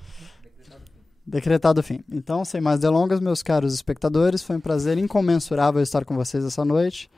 Decretado o fim. Então, sem mais delongas, meus caros espectadores, foi um prazer incomensurável estar com vocês essa noite.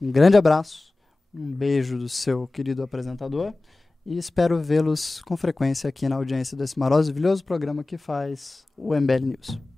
Um grande abraço, um beijo do seu querido apresentador e espero vê-los com frequência aqui na audiência desse maravilhoso programa que faz o MBL News.